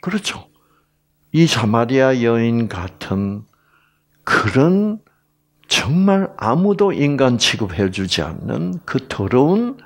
그렇죠. 이 사마리아 여인 같은 그런 정말 아무도 인간 취급해 주지 않는 그 더러운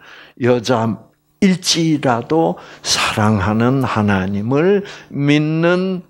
여자 일지라도 사랑하는 하나님을 믿는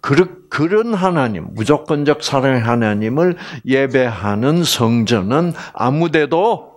그런 하나님, 무조건적 사랑의 하나님을 예배하는 성전은 아무데도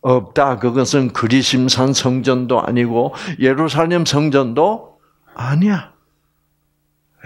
없다. 그것은 그리심산 성전도 아니고 예루살렘 성전도 아니야.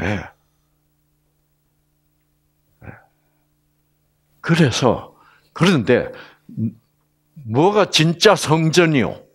예. 그래서 그런데 뭐가 진짜 성전이요?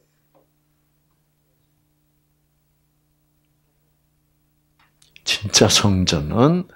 진짜 성전은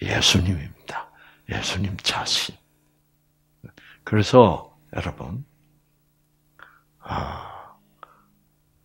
예수님입니다. 예수님 자신. 그래서 여러분, 아,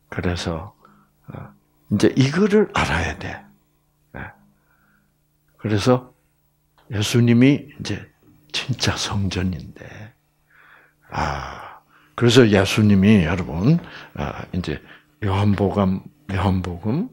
그래서 아, 이제 이거를 알아야 돼. 네. 그래서 예수님이 이제 진짜 성전인데, 아, 그래서 예수님이 여러분, 아, 이제 요한복음, 요한복음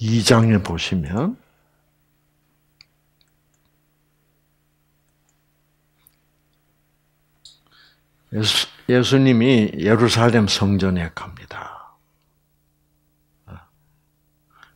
2장에 보시면 예수, 예수님이 예루살렘 성전에 갑니다.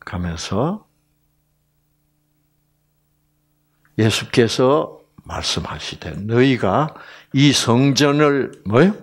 가면서 예수께서 말씀하시되 너희가 이 성전을 뭐요?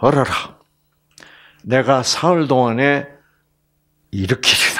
헐어라. 내가 사흘 동안에 일으키리라.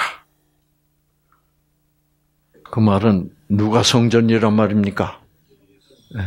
그 말은 누가 성전이란 말입니까? 네.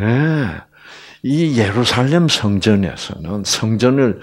이 예루살렘 성전에서는 성전을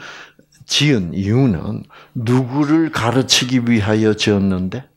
지은 이유는 누구를 가르치기 위하여 지었는데?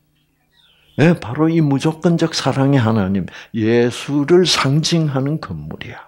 네, 바로 이 무조건적 사랑의 하나님, 예수를 상징하는 건물이야.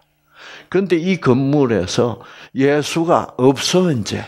그런데 이 건물에서 예수가 없어, 이제.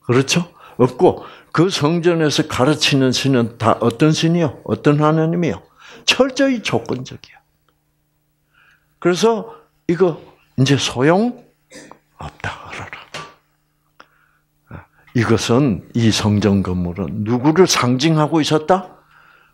그렇죠? 없고, 그 성전에서 가르치는 신은 다 어떤 신이요? 어떤 하나님이요? 철저히 조건적이야. 그래서 이거 이제 소용 없다 그러라. 이것은 이 성전 건물은 누구를 상징하고 있었다?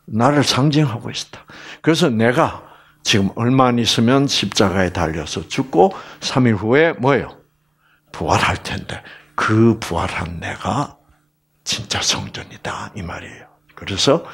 나를 상징하고 있었다. 그래서 내가 지금 얼마 있으면 십자가에 달려서 죽고 3일 후에 뭐예요? 부활할 텐데 그 부활한 내가 진짜 성전이다 이 말이에요. 그래서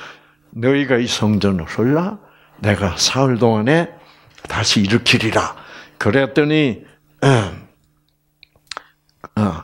너희가 이 성전을 헐라 내가 사흘 동안에 다시 일으키리라. 그랬더니 음, 어,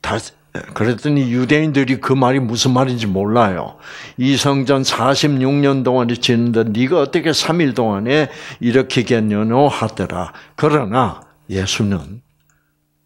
다시 그랬더니 유대인들이 그 말이 무슨 말인지 몰라요. 이 성전 46년 동안이 지는데 네가 어떻게 3일 동안에 일으키겠냐노 하더라. 그러나 예수는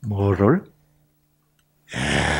뭐를? 예.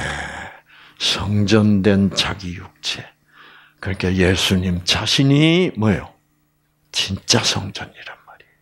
성전된 자기 육체. 그러니까 예수님 자신이 뭐예요? 진짜 성전이란 말이에요.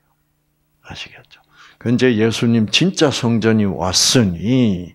아시겠죠? 근데 예수님 진짜 성전이 왔으니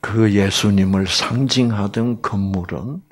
그 예수님을 상징하던 건물은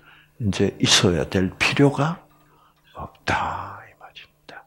이제 있어야 될 필요가 없다 이 말입니다.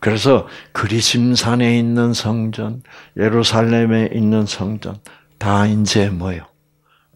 그래서 그리심산에 있는 성전, 예루살렘에 있는 성전 다 이제 뭐요?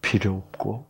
필요 없고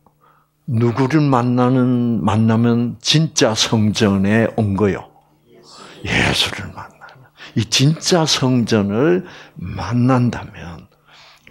누구를 만나는 만나면 진짜 성전에 온 거요. 예수를 만나면 이 진짜 성전을 만난다면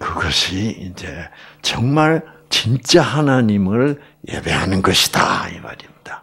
그것이 이제 정말 진짜 하나님을 예배하는 것이다 이 말입니다.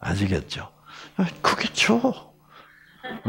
아시겠죠? 그겠죠.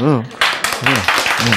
응, 응, 응,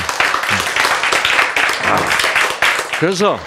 그래서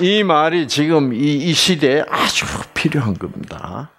이 말이 지금 이, 이 시대에 아주 필요한 겁니다.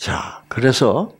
자, 그래서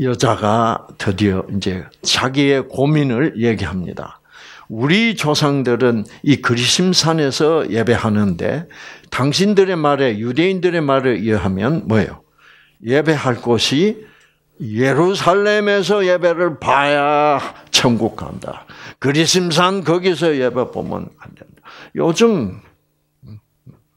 여자가 드디어 이제 자기의 고민을 얘기합니다. 우리 조상들은 이 그리심산에서 예배하는데 당신들의 말에 유대인들의 말에 의하면 뭐예요? 예배할 곳이 예루살렘에서 예배를 봐야 천국 간다. 그리심산 거기서 예배 보면 안 된다. 요즘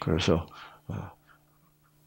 그래서 어,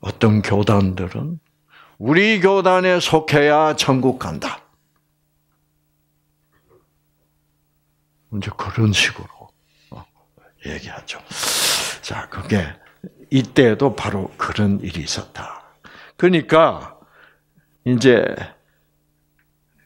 어떤 교단들은 우리 교단에 속해야 천국 간다. 이제 그런 식으로 어, 얘기하죠. 자, 그게 이때도 바로 그런 일이 있었다. 그러니까 이제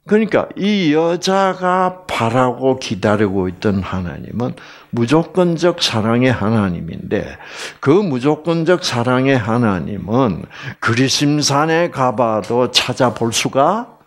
그러니까 이 여자가 바라고 기다리고 있던 하나님은 무조건적 사랑의 하나님인데 그 무조건적 사랑의 하나님은 그리심산에 가봐도 찾아볼 수가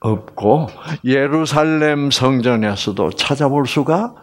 없고 예루살렘 성전에서도 찾아볼 수가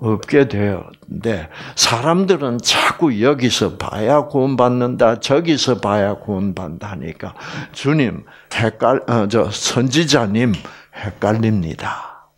없게 되었는데 사람들은 자꾸 여기서 봐야 구원받는다 저기서 봐야 구원받는다니까 주님 헷갈 어, 저 선지자님 헷갈립니다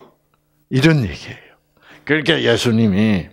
이런 얘기예요. 그러니까 예수님이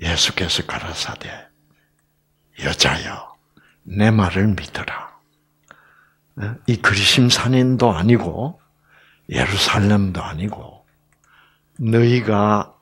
예수께서 가라사대 여자여 내 말을 믿어라. 어? 이 그리심 산인도 아니고 예루살렘도 아니고 너희가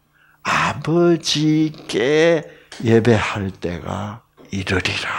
아버지께 예배할 때가 이르리라.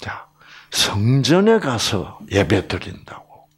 자, 성전에 가서 예배 드린다고.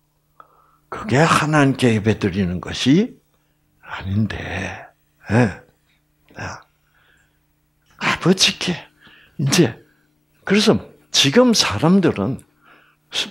그게 하나님께 예배 드리는 것이 아닌데, 예. 아버지께, 이제, 그래서 지금 사람들은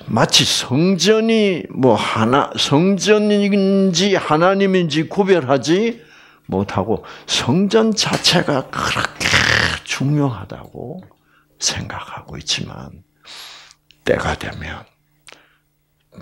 마치 성전이 뭐 하나 성전인지 하나님인지 구별하지 못하고 성전 자체가 그렇게 중요하다고 생각하고 있지만 때가 되면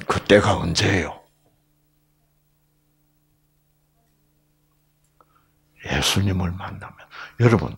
그 때가 언제예요? 예수님을 만나면 여러분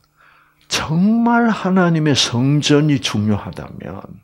정말 하나님의 성전이 중요하다면 네.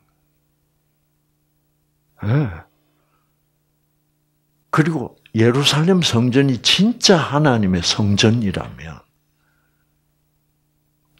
그리고 예루살렘 성전이 진짜 하나님의 성전이라면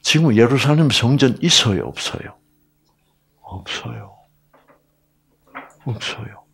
지금 예루살렘 성전 있어요, 없어요? 없어요. 없어요.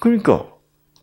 그러니까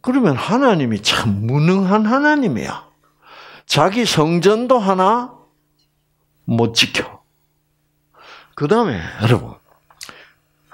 그러면 하나님이 참 무능한 하나님이야. 자기 성전도 하나 못 지켜. 그 다음에 여러분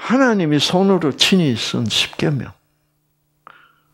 하나님이 손으로 친히 쓴 십계명.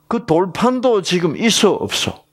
그 돌판도 지금 있어 없어?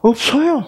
없어요.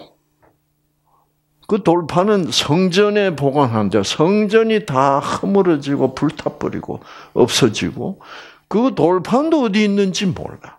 그 돌판은 성전에 보관한 자, 성전이 다 허물어지고 불타버리고 없어지고 그 돌판도 어디 있는지 몰라.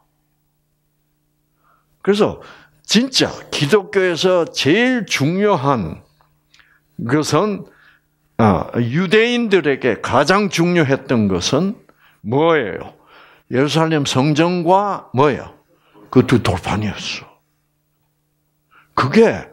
그래서 진짜 기독교에서 제일 중요한 것은 아, 유대인들에게 가장 중요했던 것은 뭐예요? 예루살렘 성전과 뭐예요? 그 두 돌판이었어. 그게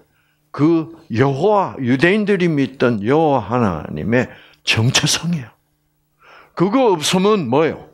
그 여호와 유대인들이 믿던 여호와 하나님의 정체성이에요. 그거 없으면 뭐예요?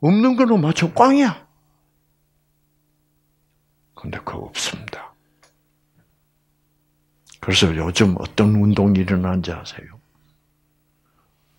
없는 걸로 맞춰 꽝이야. 근데 그거 없습니다. 그래서 요즘 어떤 운동이 일어난지 아세요?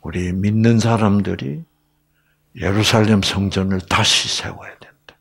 우리 믿는 사람들이 예루살렘 성전을 다시 세워야 된다.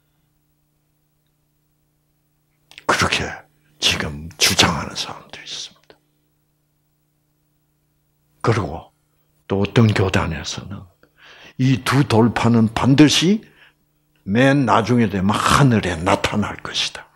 그렇게 지금 주장하는 사람들이 있습니다. 그리고 또 어떤 교단에서는 이 두 돌판은 반드시 맨 나중에 되면 하늘에 나타날 것이다.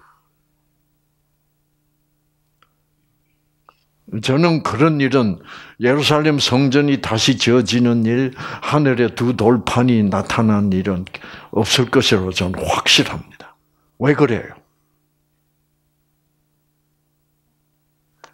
저는 그런 일은 예루살렘 성전이 다시 지어지는 일, 하늘에 두 돌판이 나타난 일은 없을 것이라고 저는 확실합니다. 왜 그래요?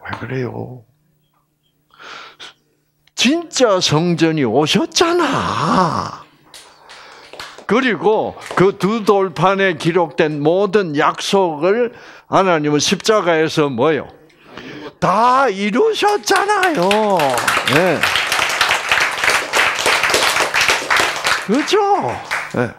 왜 그래요? 진짜 성전이 오셨잖아. 그리고 그 두 돌판에 기록된 모든 약속을 하나님은 십자가에서 뭐요? 다 이루셨잖아요. 네. 그죠? 네.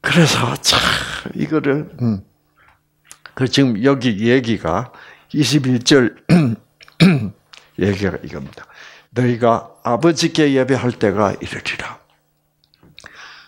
그래서 참 이거를 음. 그 지금 여기 얘기가 21절 얘기가 이겁니다. 너희가 아버지께 예배할 때가 이르리라.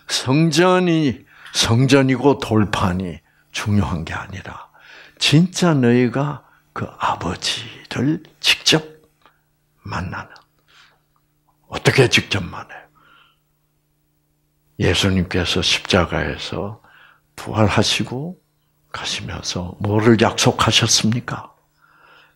성전이 성전이고 돌판이 중요한 게 아니라 진짜 너희가 그 아버지를 직접 만나는 어떻게 직접 만나요? 예수님께서 십자가에서 부활하시고 가시면서 뭐를 약속하셨습니까?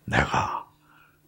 내가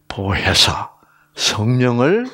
보혜사 성령을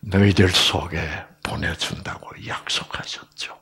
너희들 속에 보내준다고 약속하셨죠.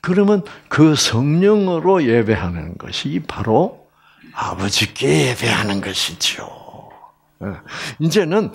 그러면 그 성령으로 예배하는 것이 바로 아버지께 예배하는 것이죠. 예. 이제는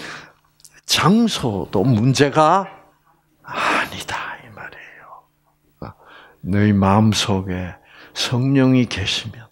장소도 문제가 아니다 이 말이에요. 어, 너희 마음 속에 성령이 계시면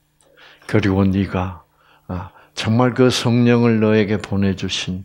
그리고 네가 어, 정말 그 성령을 너에게 보내주신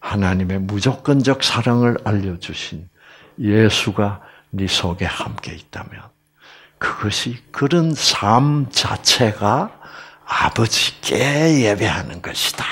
하나님의 무조건적 사랑을 알려주신 예수가 네 속에 함께 있다면 그것이 그런 삶 자체가 아버지께 예배하는 것이다.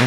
음.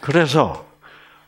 그래서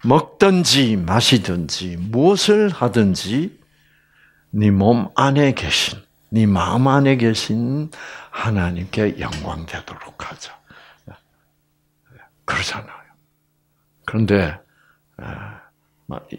먹든지 마시든지 무엇을 하든지 네 몸 안에 계신, 네 마음 안에 계신 하나님께 영광 되도록 하자. 그러잖아요. 그런데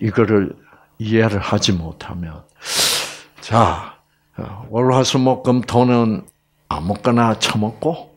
이거를 이해를 하지 못하면 자 월화수목금 돈은 아무거나 처먹고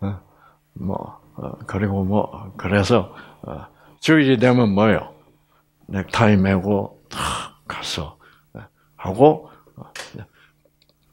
어, 뭐 어, 그리고 뭐 그래서 어, 주일이 되면 뭐요 넥타이 메고 가서 하고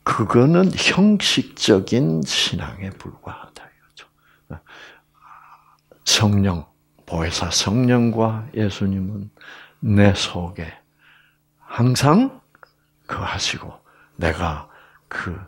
그거는 형식적인 신앙에 불과하다 이거죠. 성령 보혜사 성령과 예수님은 내 속에 항상 거하시고 내가 그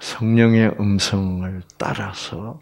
성령의 음성을 따라서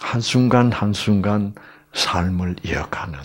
한순간 한순간 삶을 이어가는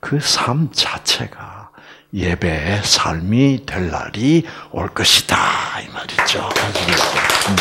그 삶 자체가 예배의 삶이 될 날이 올 것이다 이 말이죠. 음.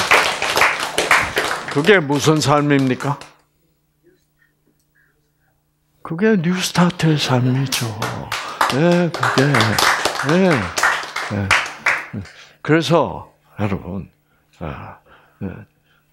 그게 무슨 삶입니까? 그게 뉴스타트의 삶이죠. 네, 그게. 네. 네. 그래서 여러분, 아, 네.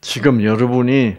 지금 여러분이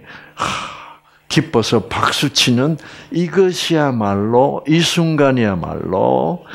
기뻐서 박수 치는 이것이야말로 이 순간이야말로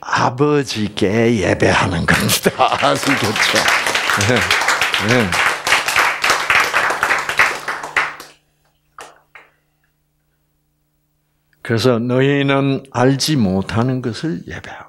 아버지께 예배하는 겁니다. 아시겠죠? 네. 네. 그래서 너희는 알지 못하는 것을 예배하고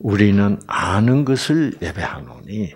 우리는 아는 것을 예배하노니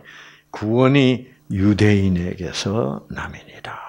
구원이 유대인에게서 남이니라.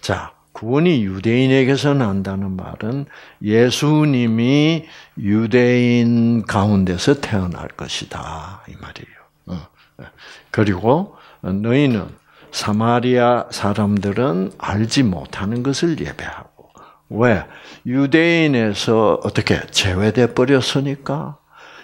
자, 구원이 유대인에게서 난다는 말은 예수님이 유대인 가운데서 태어날 것이다 이 말이에요. 어, 네. 그리고 너희는 사마리아 사람들은 알지 못하는 것을 예배하고 왜? 유대인에서 어떻게 제외돼 버렸으니까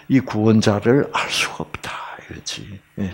이 구원자를 알 수가 없다. 이거지. 예.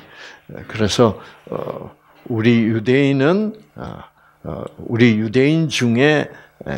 그래서 어, 우리 유대인은 어, 어, 우리 유대인 중에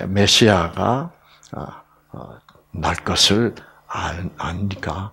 메시아가 날 것을 아니까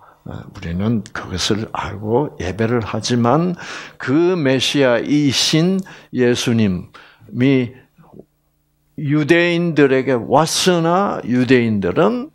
우리는 그것을 알고 예배를 하지만 그 메시아이신 예수님이 유대인들에게 왔으나 유대인들은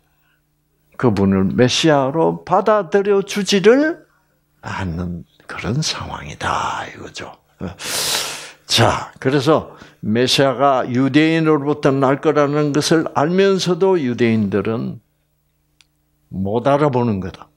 그분을 메시아로 받아들여 주지를 않는 그런 상황이다 이거죠. 자, 그래서 메시아가 유대인으로부터 날 거라는 것을 알면서도 유대인들은 못 알아보는 거다.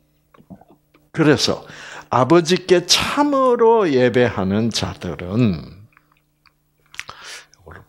그래서 아버지께 참으로 예배하는 자들은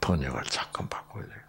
번역을 잠깐 바꿔야 되겠습니다.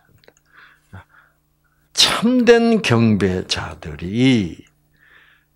참된 경배자들이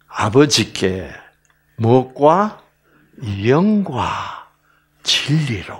아버지께 무엇과 영과 진리로,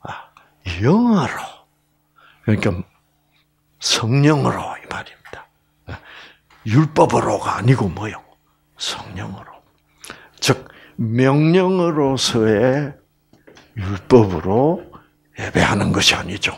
아, 영어로, 그러니까 성령으로 이 말입니다. 율법으로가 아니고 뭐요? 성령으로. 즉 명령으로서의 율법으로 예배하는 것이 아니죠.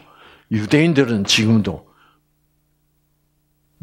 유대인들은 지금도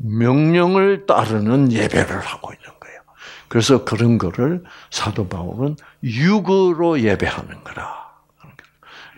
명령을 따르는 예배를 하고 있는 거예요. 그래서 그런 거를 사도 바울은 육으로 예배하는 거라.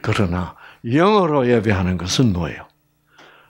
그러나 영어로 예배하는 것은 뭐예요?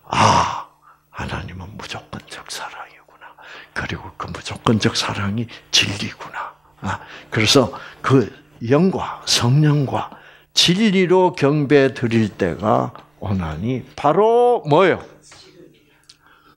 아, 하나님은 무조건적 사랑이구나. 그리고 그 무조건적 사랑이 진리구나. 아, 그래서 그 영과 성령과 진리로 경배 드릴 때가 오나니 바로 뭐요?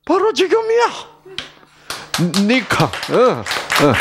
바로 지금이야. 니카, 어, 어.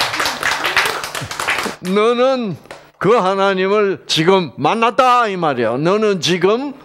너는 그 하나님을 지금 만났다 이 말이야. 너는 지금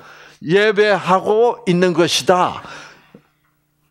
예배하고 있는 것이다.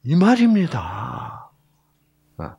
이 말입니다. 어.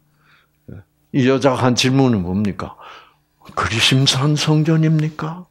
이 여자가 한 질문은 뭡니까? 그리심산 성전입니까?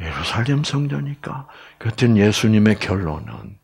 예루살렘 성전입니까? 그랬더니 예수님의 결론은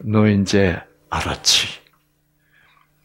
너 이제 알았지.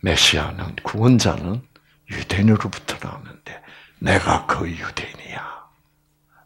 메시아는 구원자는 유대인으로부터 나오는데 내가 그 유대인이야.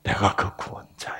내가 그 구원자야.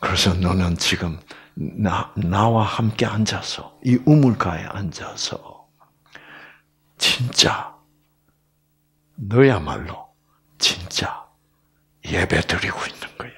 그래서 너는 지금 나, 나와 함께 앉아서 이 우물가에 앉아서 진짜 너야말로 진짜 예배 드리고 있는 거야.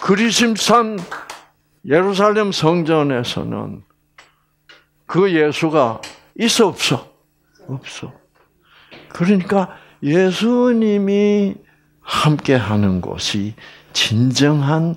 그리심산 예루살렘 성전에서는 그 예수가 있어 없어? 없어. 그러니까 예수님이 함께 하는 곳이 진정한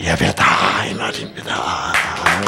예배다 이 말입니다.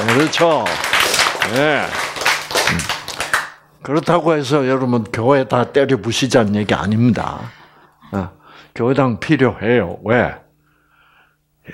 그렇죠. 네. 그렇다고 해서 여러분 교회 다 때려 부시자는 얘기 아닙니다. 어, 교회당 필요해요. 왜?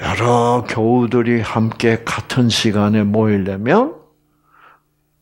여러 교우들이 함께 같은 시간에 모이려면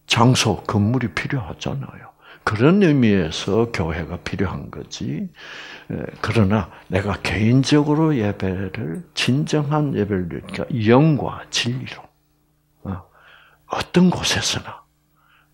장소, 건물이 필요하잖아요. 그런 의미에서 교회가 필요한 거지. 그러나 내가 개인적으로 예배를 진정한 예배를 그러니까 영과 진리로 어, 어떤 곳에서나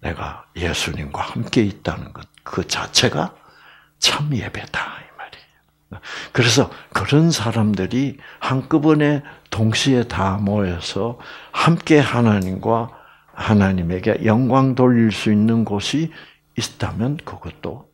내가 예수님과 함께 있다는 것 그 자체가 참 예배다 이 말이에요. 그래서 그런 사람들이 한꺼번에 동시에 다 모여서 함께 하나님과 하나님에게 영광 돌릴 수 있는 곳이 있다면 그것도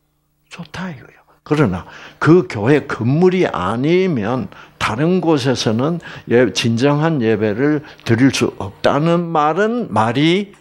좋다 이거예요. 그러나 그 교회 건물이 아니면 다른 곳에서는 예, 진정한 예배를 드릴 수 없다는 말은 말이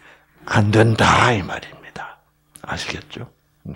안 된다 이 말입니다. 아시겠죠? 음.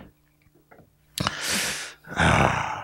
아.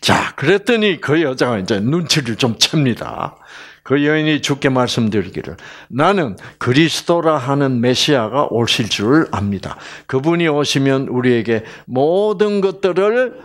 자, 그랬더니 그 여자가 이제 눈치를 좀 챕니다. 그 여인이 주께 말씀드리기를 나는 그리스도라 하는 메시아가 오실 줄 압니다. 그분이 오시면 우리에게 모든 것들을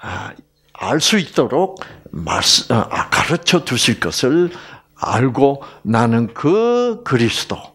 아, 알수 있도록 아, 가르쳐 두실 것을 알고 나는 그 그리스도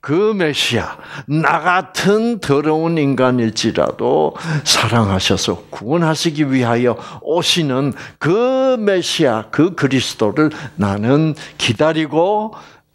그 메시아, 나 같은 더러운 인간일지라도 사랑하셔서 구원하시기 위하여 오시는 그 메시아, 그 그리스도를 나는 기다리고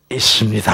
있습니다.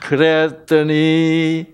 그랬더니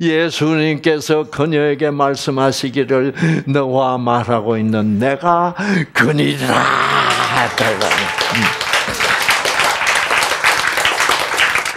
예수님께서 그녀에게 말씀하시기를 너와 말하고 있는 내가 그니라.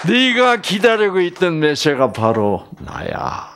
네가 기다리고 있던 메시아가 바로 나야.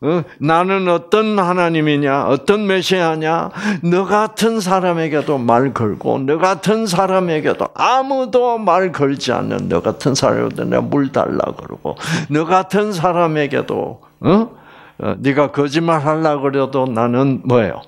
어? 나는 어떤 하나님이냐, 어떤 메시아냐, 너 같은 사람에게도 말 걸고, 너 같은 사람에게도 아무도 말 걸지 않는 너 같은 사람에게도 내가 물 달라 그러고, 너 같은 사람에게도, 어? 어 네가 거짓말 하려 그래도 나는 뭐예요?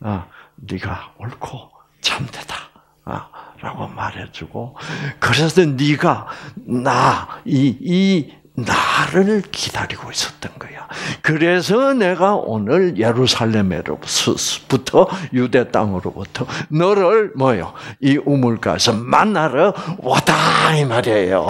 어, 네가 옳고 참되다. 아, 라고 말해주고 그래서 네가 나 이 이 나를 기다리고 있었던 거야. 그래서 내가 오늘 예루살렘에로부터 유대 땅으로부터 너를 뭐요 이 우물가에서 만나러 왔다 이 말이에요.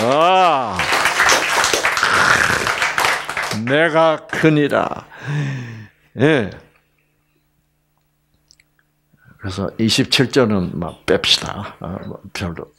아, 내가 크니라. 예. 그래서 27절은 막 뺍시다. 아, 뭐 별로.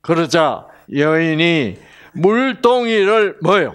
그러자 여인이 물동이를 뭐요?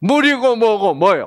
물이고 뭐고 뭐요?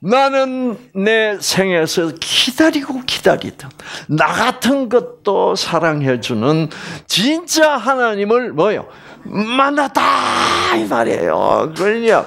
나는 내 생에서 기다리고 기다리던 나 같은 것도 사랑해 주는 진짜 하나님을 뭐요? 만났다 이 말이에요. 그러냐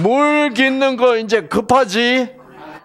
물 깃는 거 이제 급하지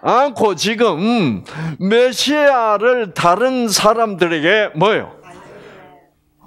않고 지금 메시아를 다른 사람들에게 뭐요?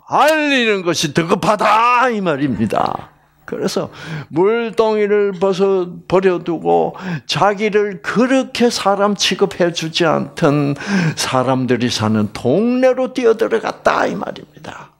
알리는 것이 더 급하다 이 말입니다. 그래서 물동이를 벗어 버려두고 자기를 그렇게 사람 취급해 주지 않던 사람들이 사는 동네로 뛰어들어갔다 이 말입니다.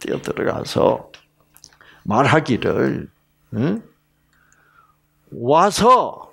뛰어들어가서 말하기를 응? 와서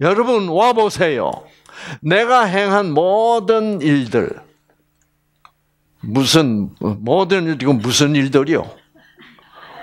여러분 와 보세요. 내가 행한 모든 일들 무슨 모든 일 이건 무슨 일들이요?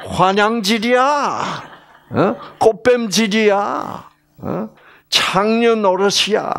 환양질이야, 어? 꽃뱀질이야, 어? 창녀 노릇이야.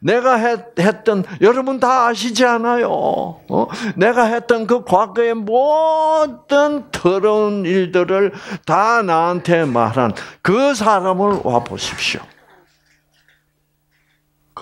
내가 했, 던 여러분 다 아시지 않아요? 어? 내가 했던 그 과거의 모든 더러운 일들을 다 나한테 말한 그 사람을 와 보십시오.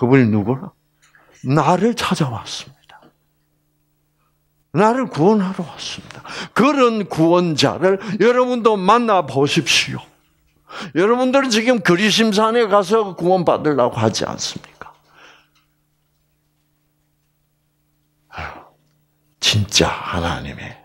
그분이 누구나 나를 찾아왔습니다. 나를 구원하러 왔습니다. 그런 구원자를 여러분도 만나 보십시오. 여러분들은 지금 그리심산에 가서 구원받으려고 하지 않습니까? 진짜 하나님의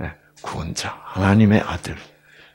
예, 구원자, 하나님의 아들,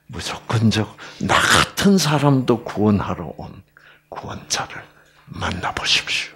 무조건적 나 같은 사람도 구원하러 온 구원자를 만나보십시오.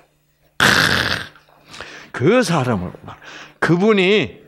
그 사람을 그분이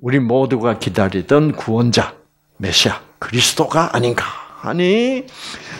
우리 모두가 기다리던 구원자, 메시아, 그리스도가 아닌가 하니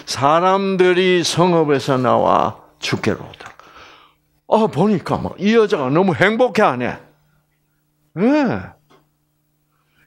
사람들이 성읍에서 나와 죽게로 오다. 아 보니까 뭐이 여자가 너무 행복해하네. 네.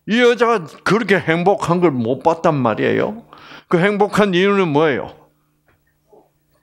이 여자가 그렇게 행복한 걸 못 봤단 말이에요. 그 행복한 이유는 뭐예요?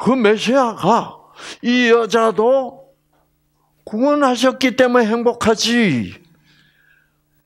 그 메시아가 이 여자도 구원하셨기 때문에 행복하지.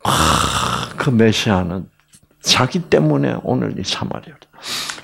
아, 그 메시아는 자기 때문에 오늘 이 사마리아를.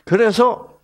그래서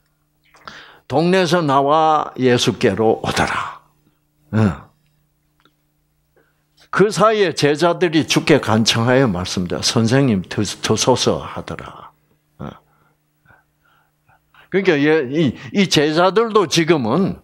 동네에서 나와 예수께로 오더라. 그 사이에 제자들이 죽게 간청하여 말씀드려 선생님 드소서 하더라. 그러니까 이 제자들도 지금은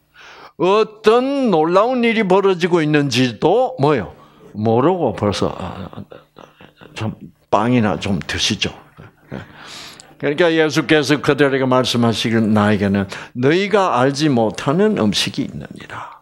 어떤 놀라운 일이 벌어지고 있는지도 뭐요 모르고 벌써 아, 좀 빵이나 좀 드시죠. 그러니까 예수께서 그들에게 말씀하시길 나에게는 너희가 알지 못하는 음식이 있느니라.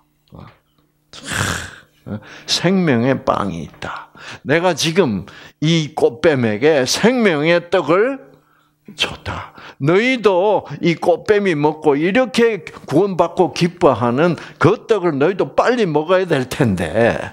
생명의 빵이 있다. 내가 지금 이 꽃뱀에게 생명의 떡을 줬다. 너희도 이 꽃뱀이 먹고 이렇게 구원받고 기뻐하는 그 떡을 너희도 빨리 먹어야 될 텐데.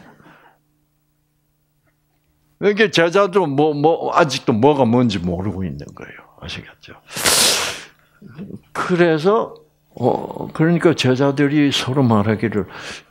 이게 제자도 뭐, 뭐, 아직도 뭐가 뭔지 모르고 있는 거예요. 아시겠죠? 그래서, 어, 그러니까 제자들이 서로 말하기를,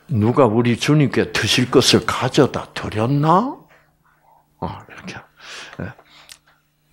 누가 우리 주님께 드실 것을 가져다 드렸나? 어, 이렇게.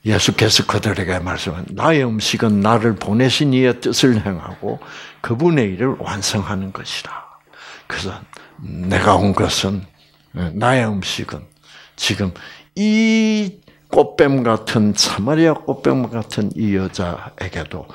예수께서 그들에게 말씀한 나의 음식은 나를 보내신 이의 뜻을 행하고 그분의 일을 완성하는 것이라. 그래서 내가 온 것은 나의 음식은 지금 이 꽃뱀 같은 사마리아 꽃뱀 같은 이 여자에게도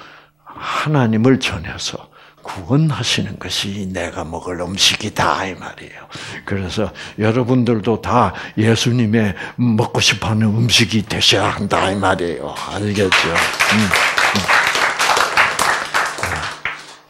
하나님을 전해서 구원하시는 것이 내가 먹을 음식이다 이 말이에요. 그래서 여러분들도 다 예수님의 먹고 싶어하는 음식이 되셔야 한다 이 말이에요. 알겠죠? 음, 음.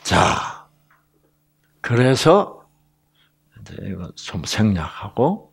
자, 그래서 이거 좀 생략하고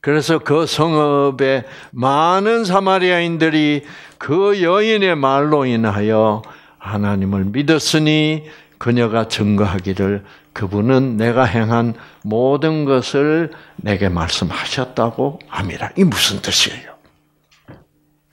그래서 그 성읍에 많은 사마리아인들이 그 여인의 말로 인하여 하나님을 믿었으니 그녀가 증거하기를 그분은 내가 행한 모든 것을 내게 말씀하셨다고 함이라. 이 무슨 뜻이에요?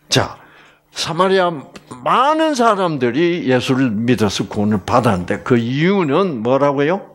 자, 사마리아 많은 사람들이 예수를 믿어서 구원을 받았는데 그 이유는 뭐라고요?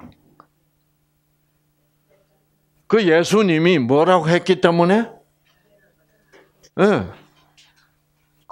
그 예수님이 뭐라고 했기 때문에? 네.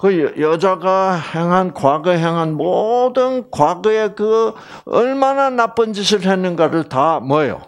그 여자가 행한 과거 행한 모든 과거의 그 얼마나 나쁜 짓을 했는가를 다 뭐요?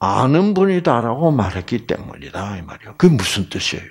아는 분이다라고 말했기 때문이다 이 말이요. 그게 무슨 뜻이에요?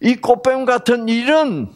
이 꽃뱀 같은 일은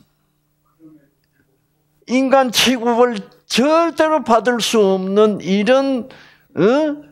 인간 취급을 절대로 받을 수 없는 이런 어?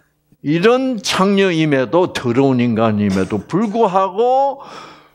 이런 창녀임에도 더러운 인간임에도 불구하고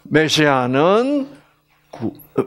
메시아는 구, 어,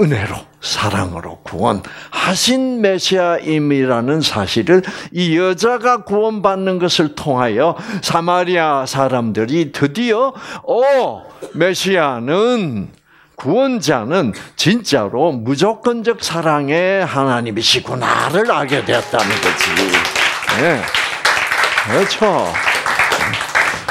은혜로 사랑으로 구원하신 메시아임이라는 사실을 이 여자가 구원받는 것을 통하여 사마리아 사람들이 드디어 오 메시아는 구원자는 진짜로 무조건적 사랑의 하나님이시구나를 알게 되었다는 거지. 네. 그렇죠.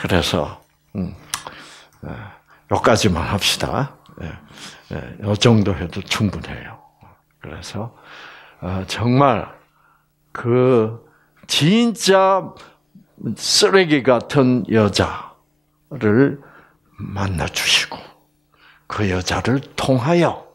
그래서 음, 여기까지만 합시다. 이 정도 해도 충분해요. 그래서 어, 정말 그 진짜 쓰레기 같은 여자를 만나 주시고 그 여자를 통하여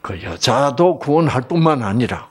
그 여자도 구원할 뿐만 아니라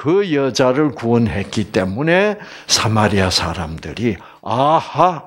그 여자를 구원했기 때문에 사마리아 사람들이 아하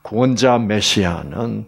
구원자 메시아는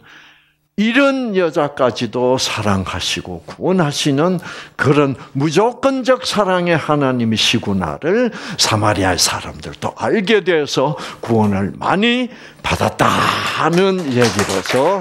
이런 여자까지도 사랑하시고 구원하시는 그런 무조건적 사랑의 하나님이시구나를 사마리아 사람들도 알게 돼서 구원을 많이 받았다는 얘기로서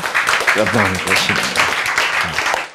끝나는 것입니다.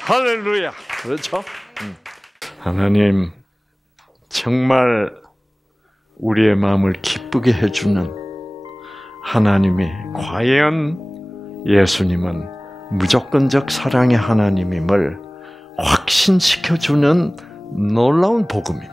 할렐루야. 그렇죠? 음. 하나님 정말 우리의 마음을 기쁘게 해주는 하나님이 과연 예수님은 무조건적 사랑의 하나님임을 확신시켜주는 놀라운 복음입니다.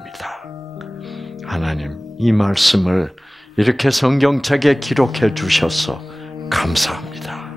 하나님, 이 말씀을 이렇게 성경책에 기록해 주셔서 감사합니다.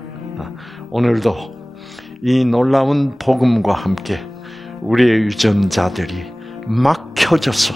오늘도 이 놀라운 복음과 함께 우리의 유전자들이 막 켜져서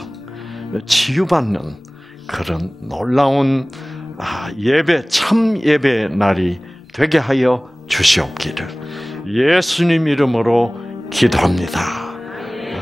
치유받는 그런 놀라운 아, 예배 참 예배 날이 되게 하여 주시옵기를 예수님 이름으로 기도합니다.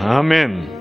아멘.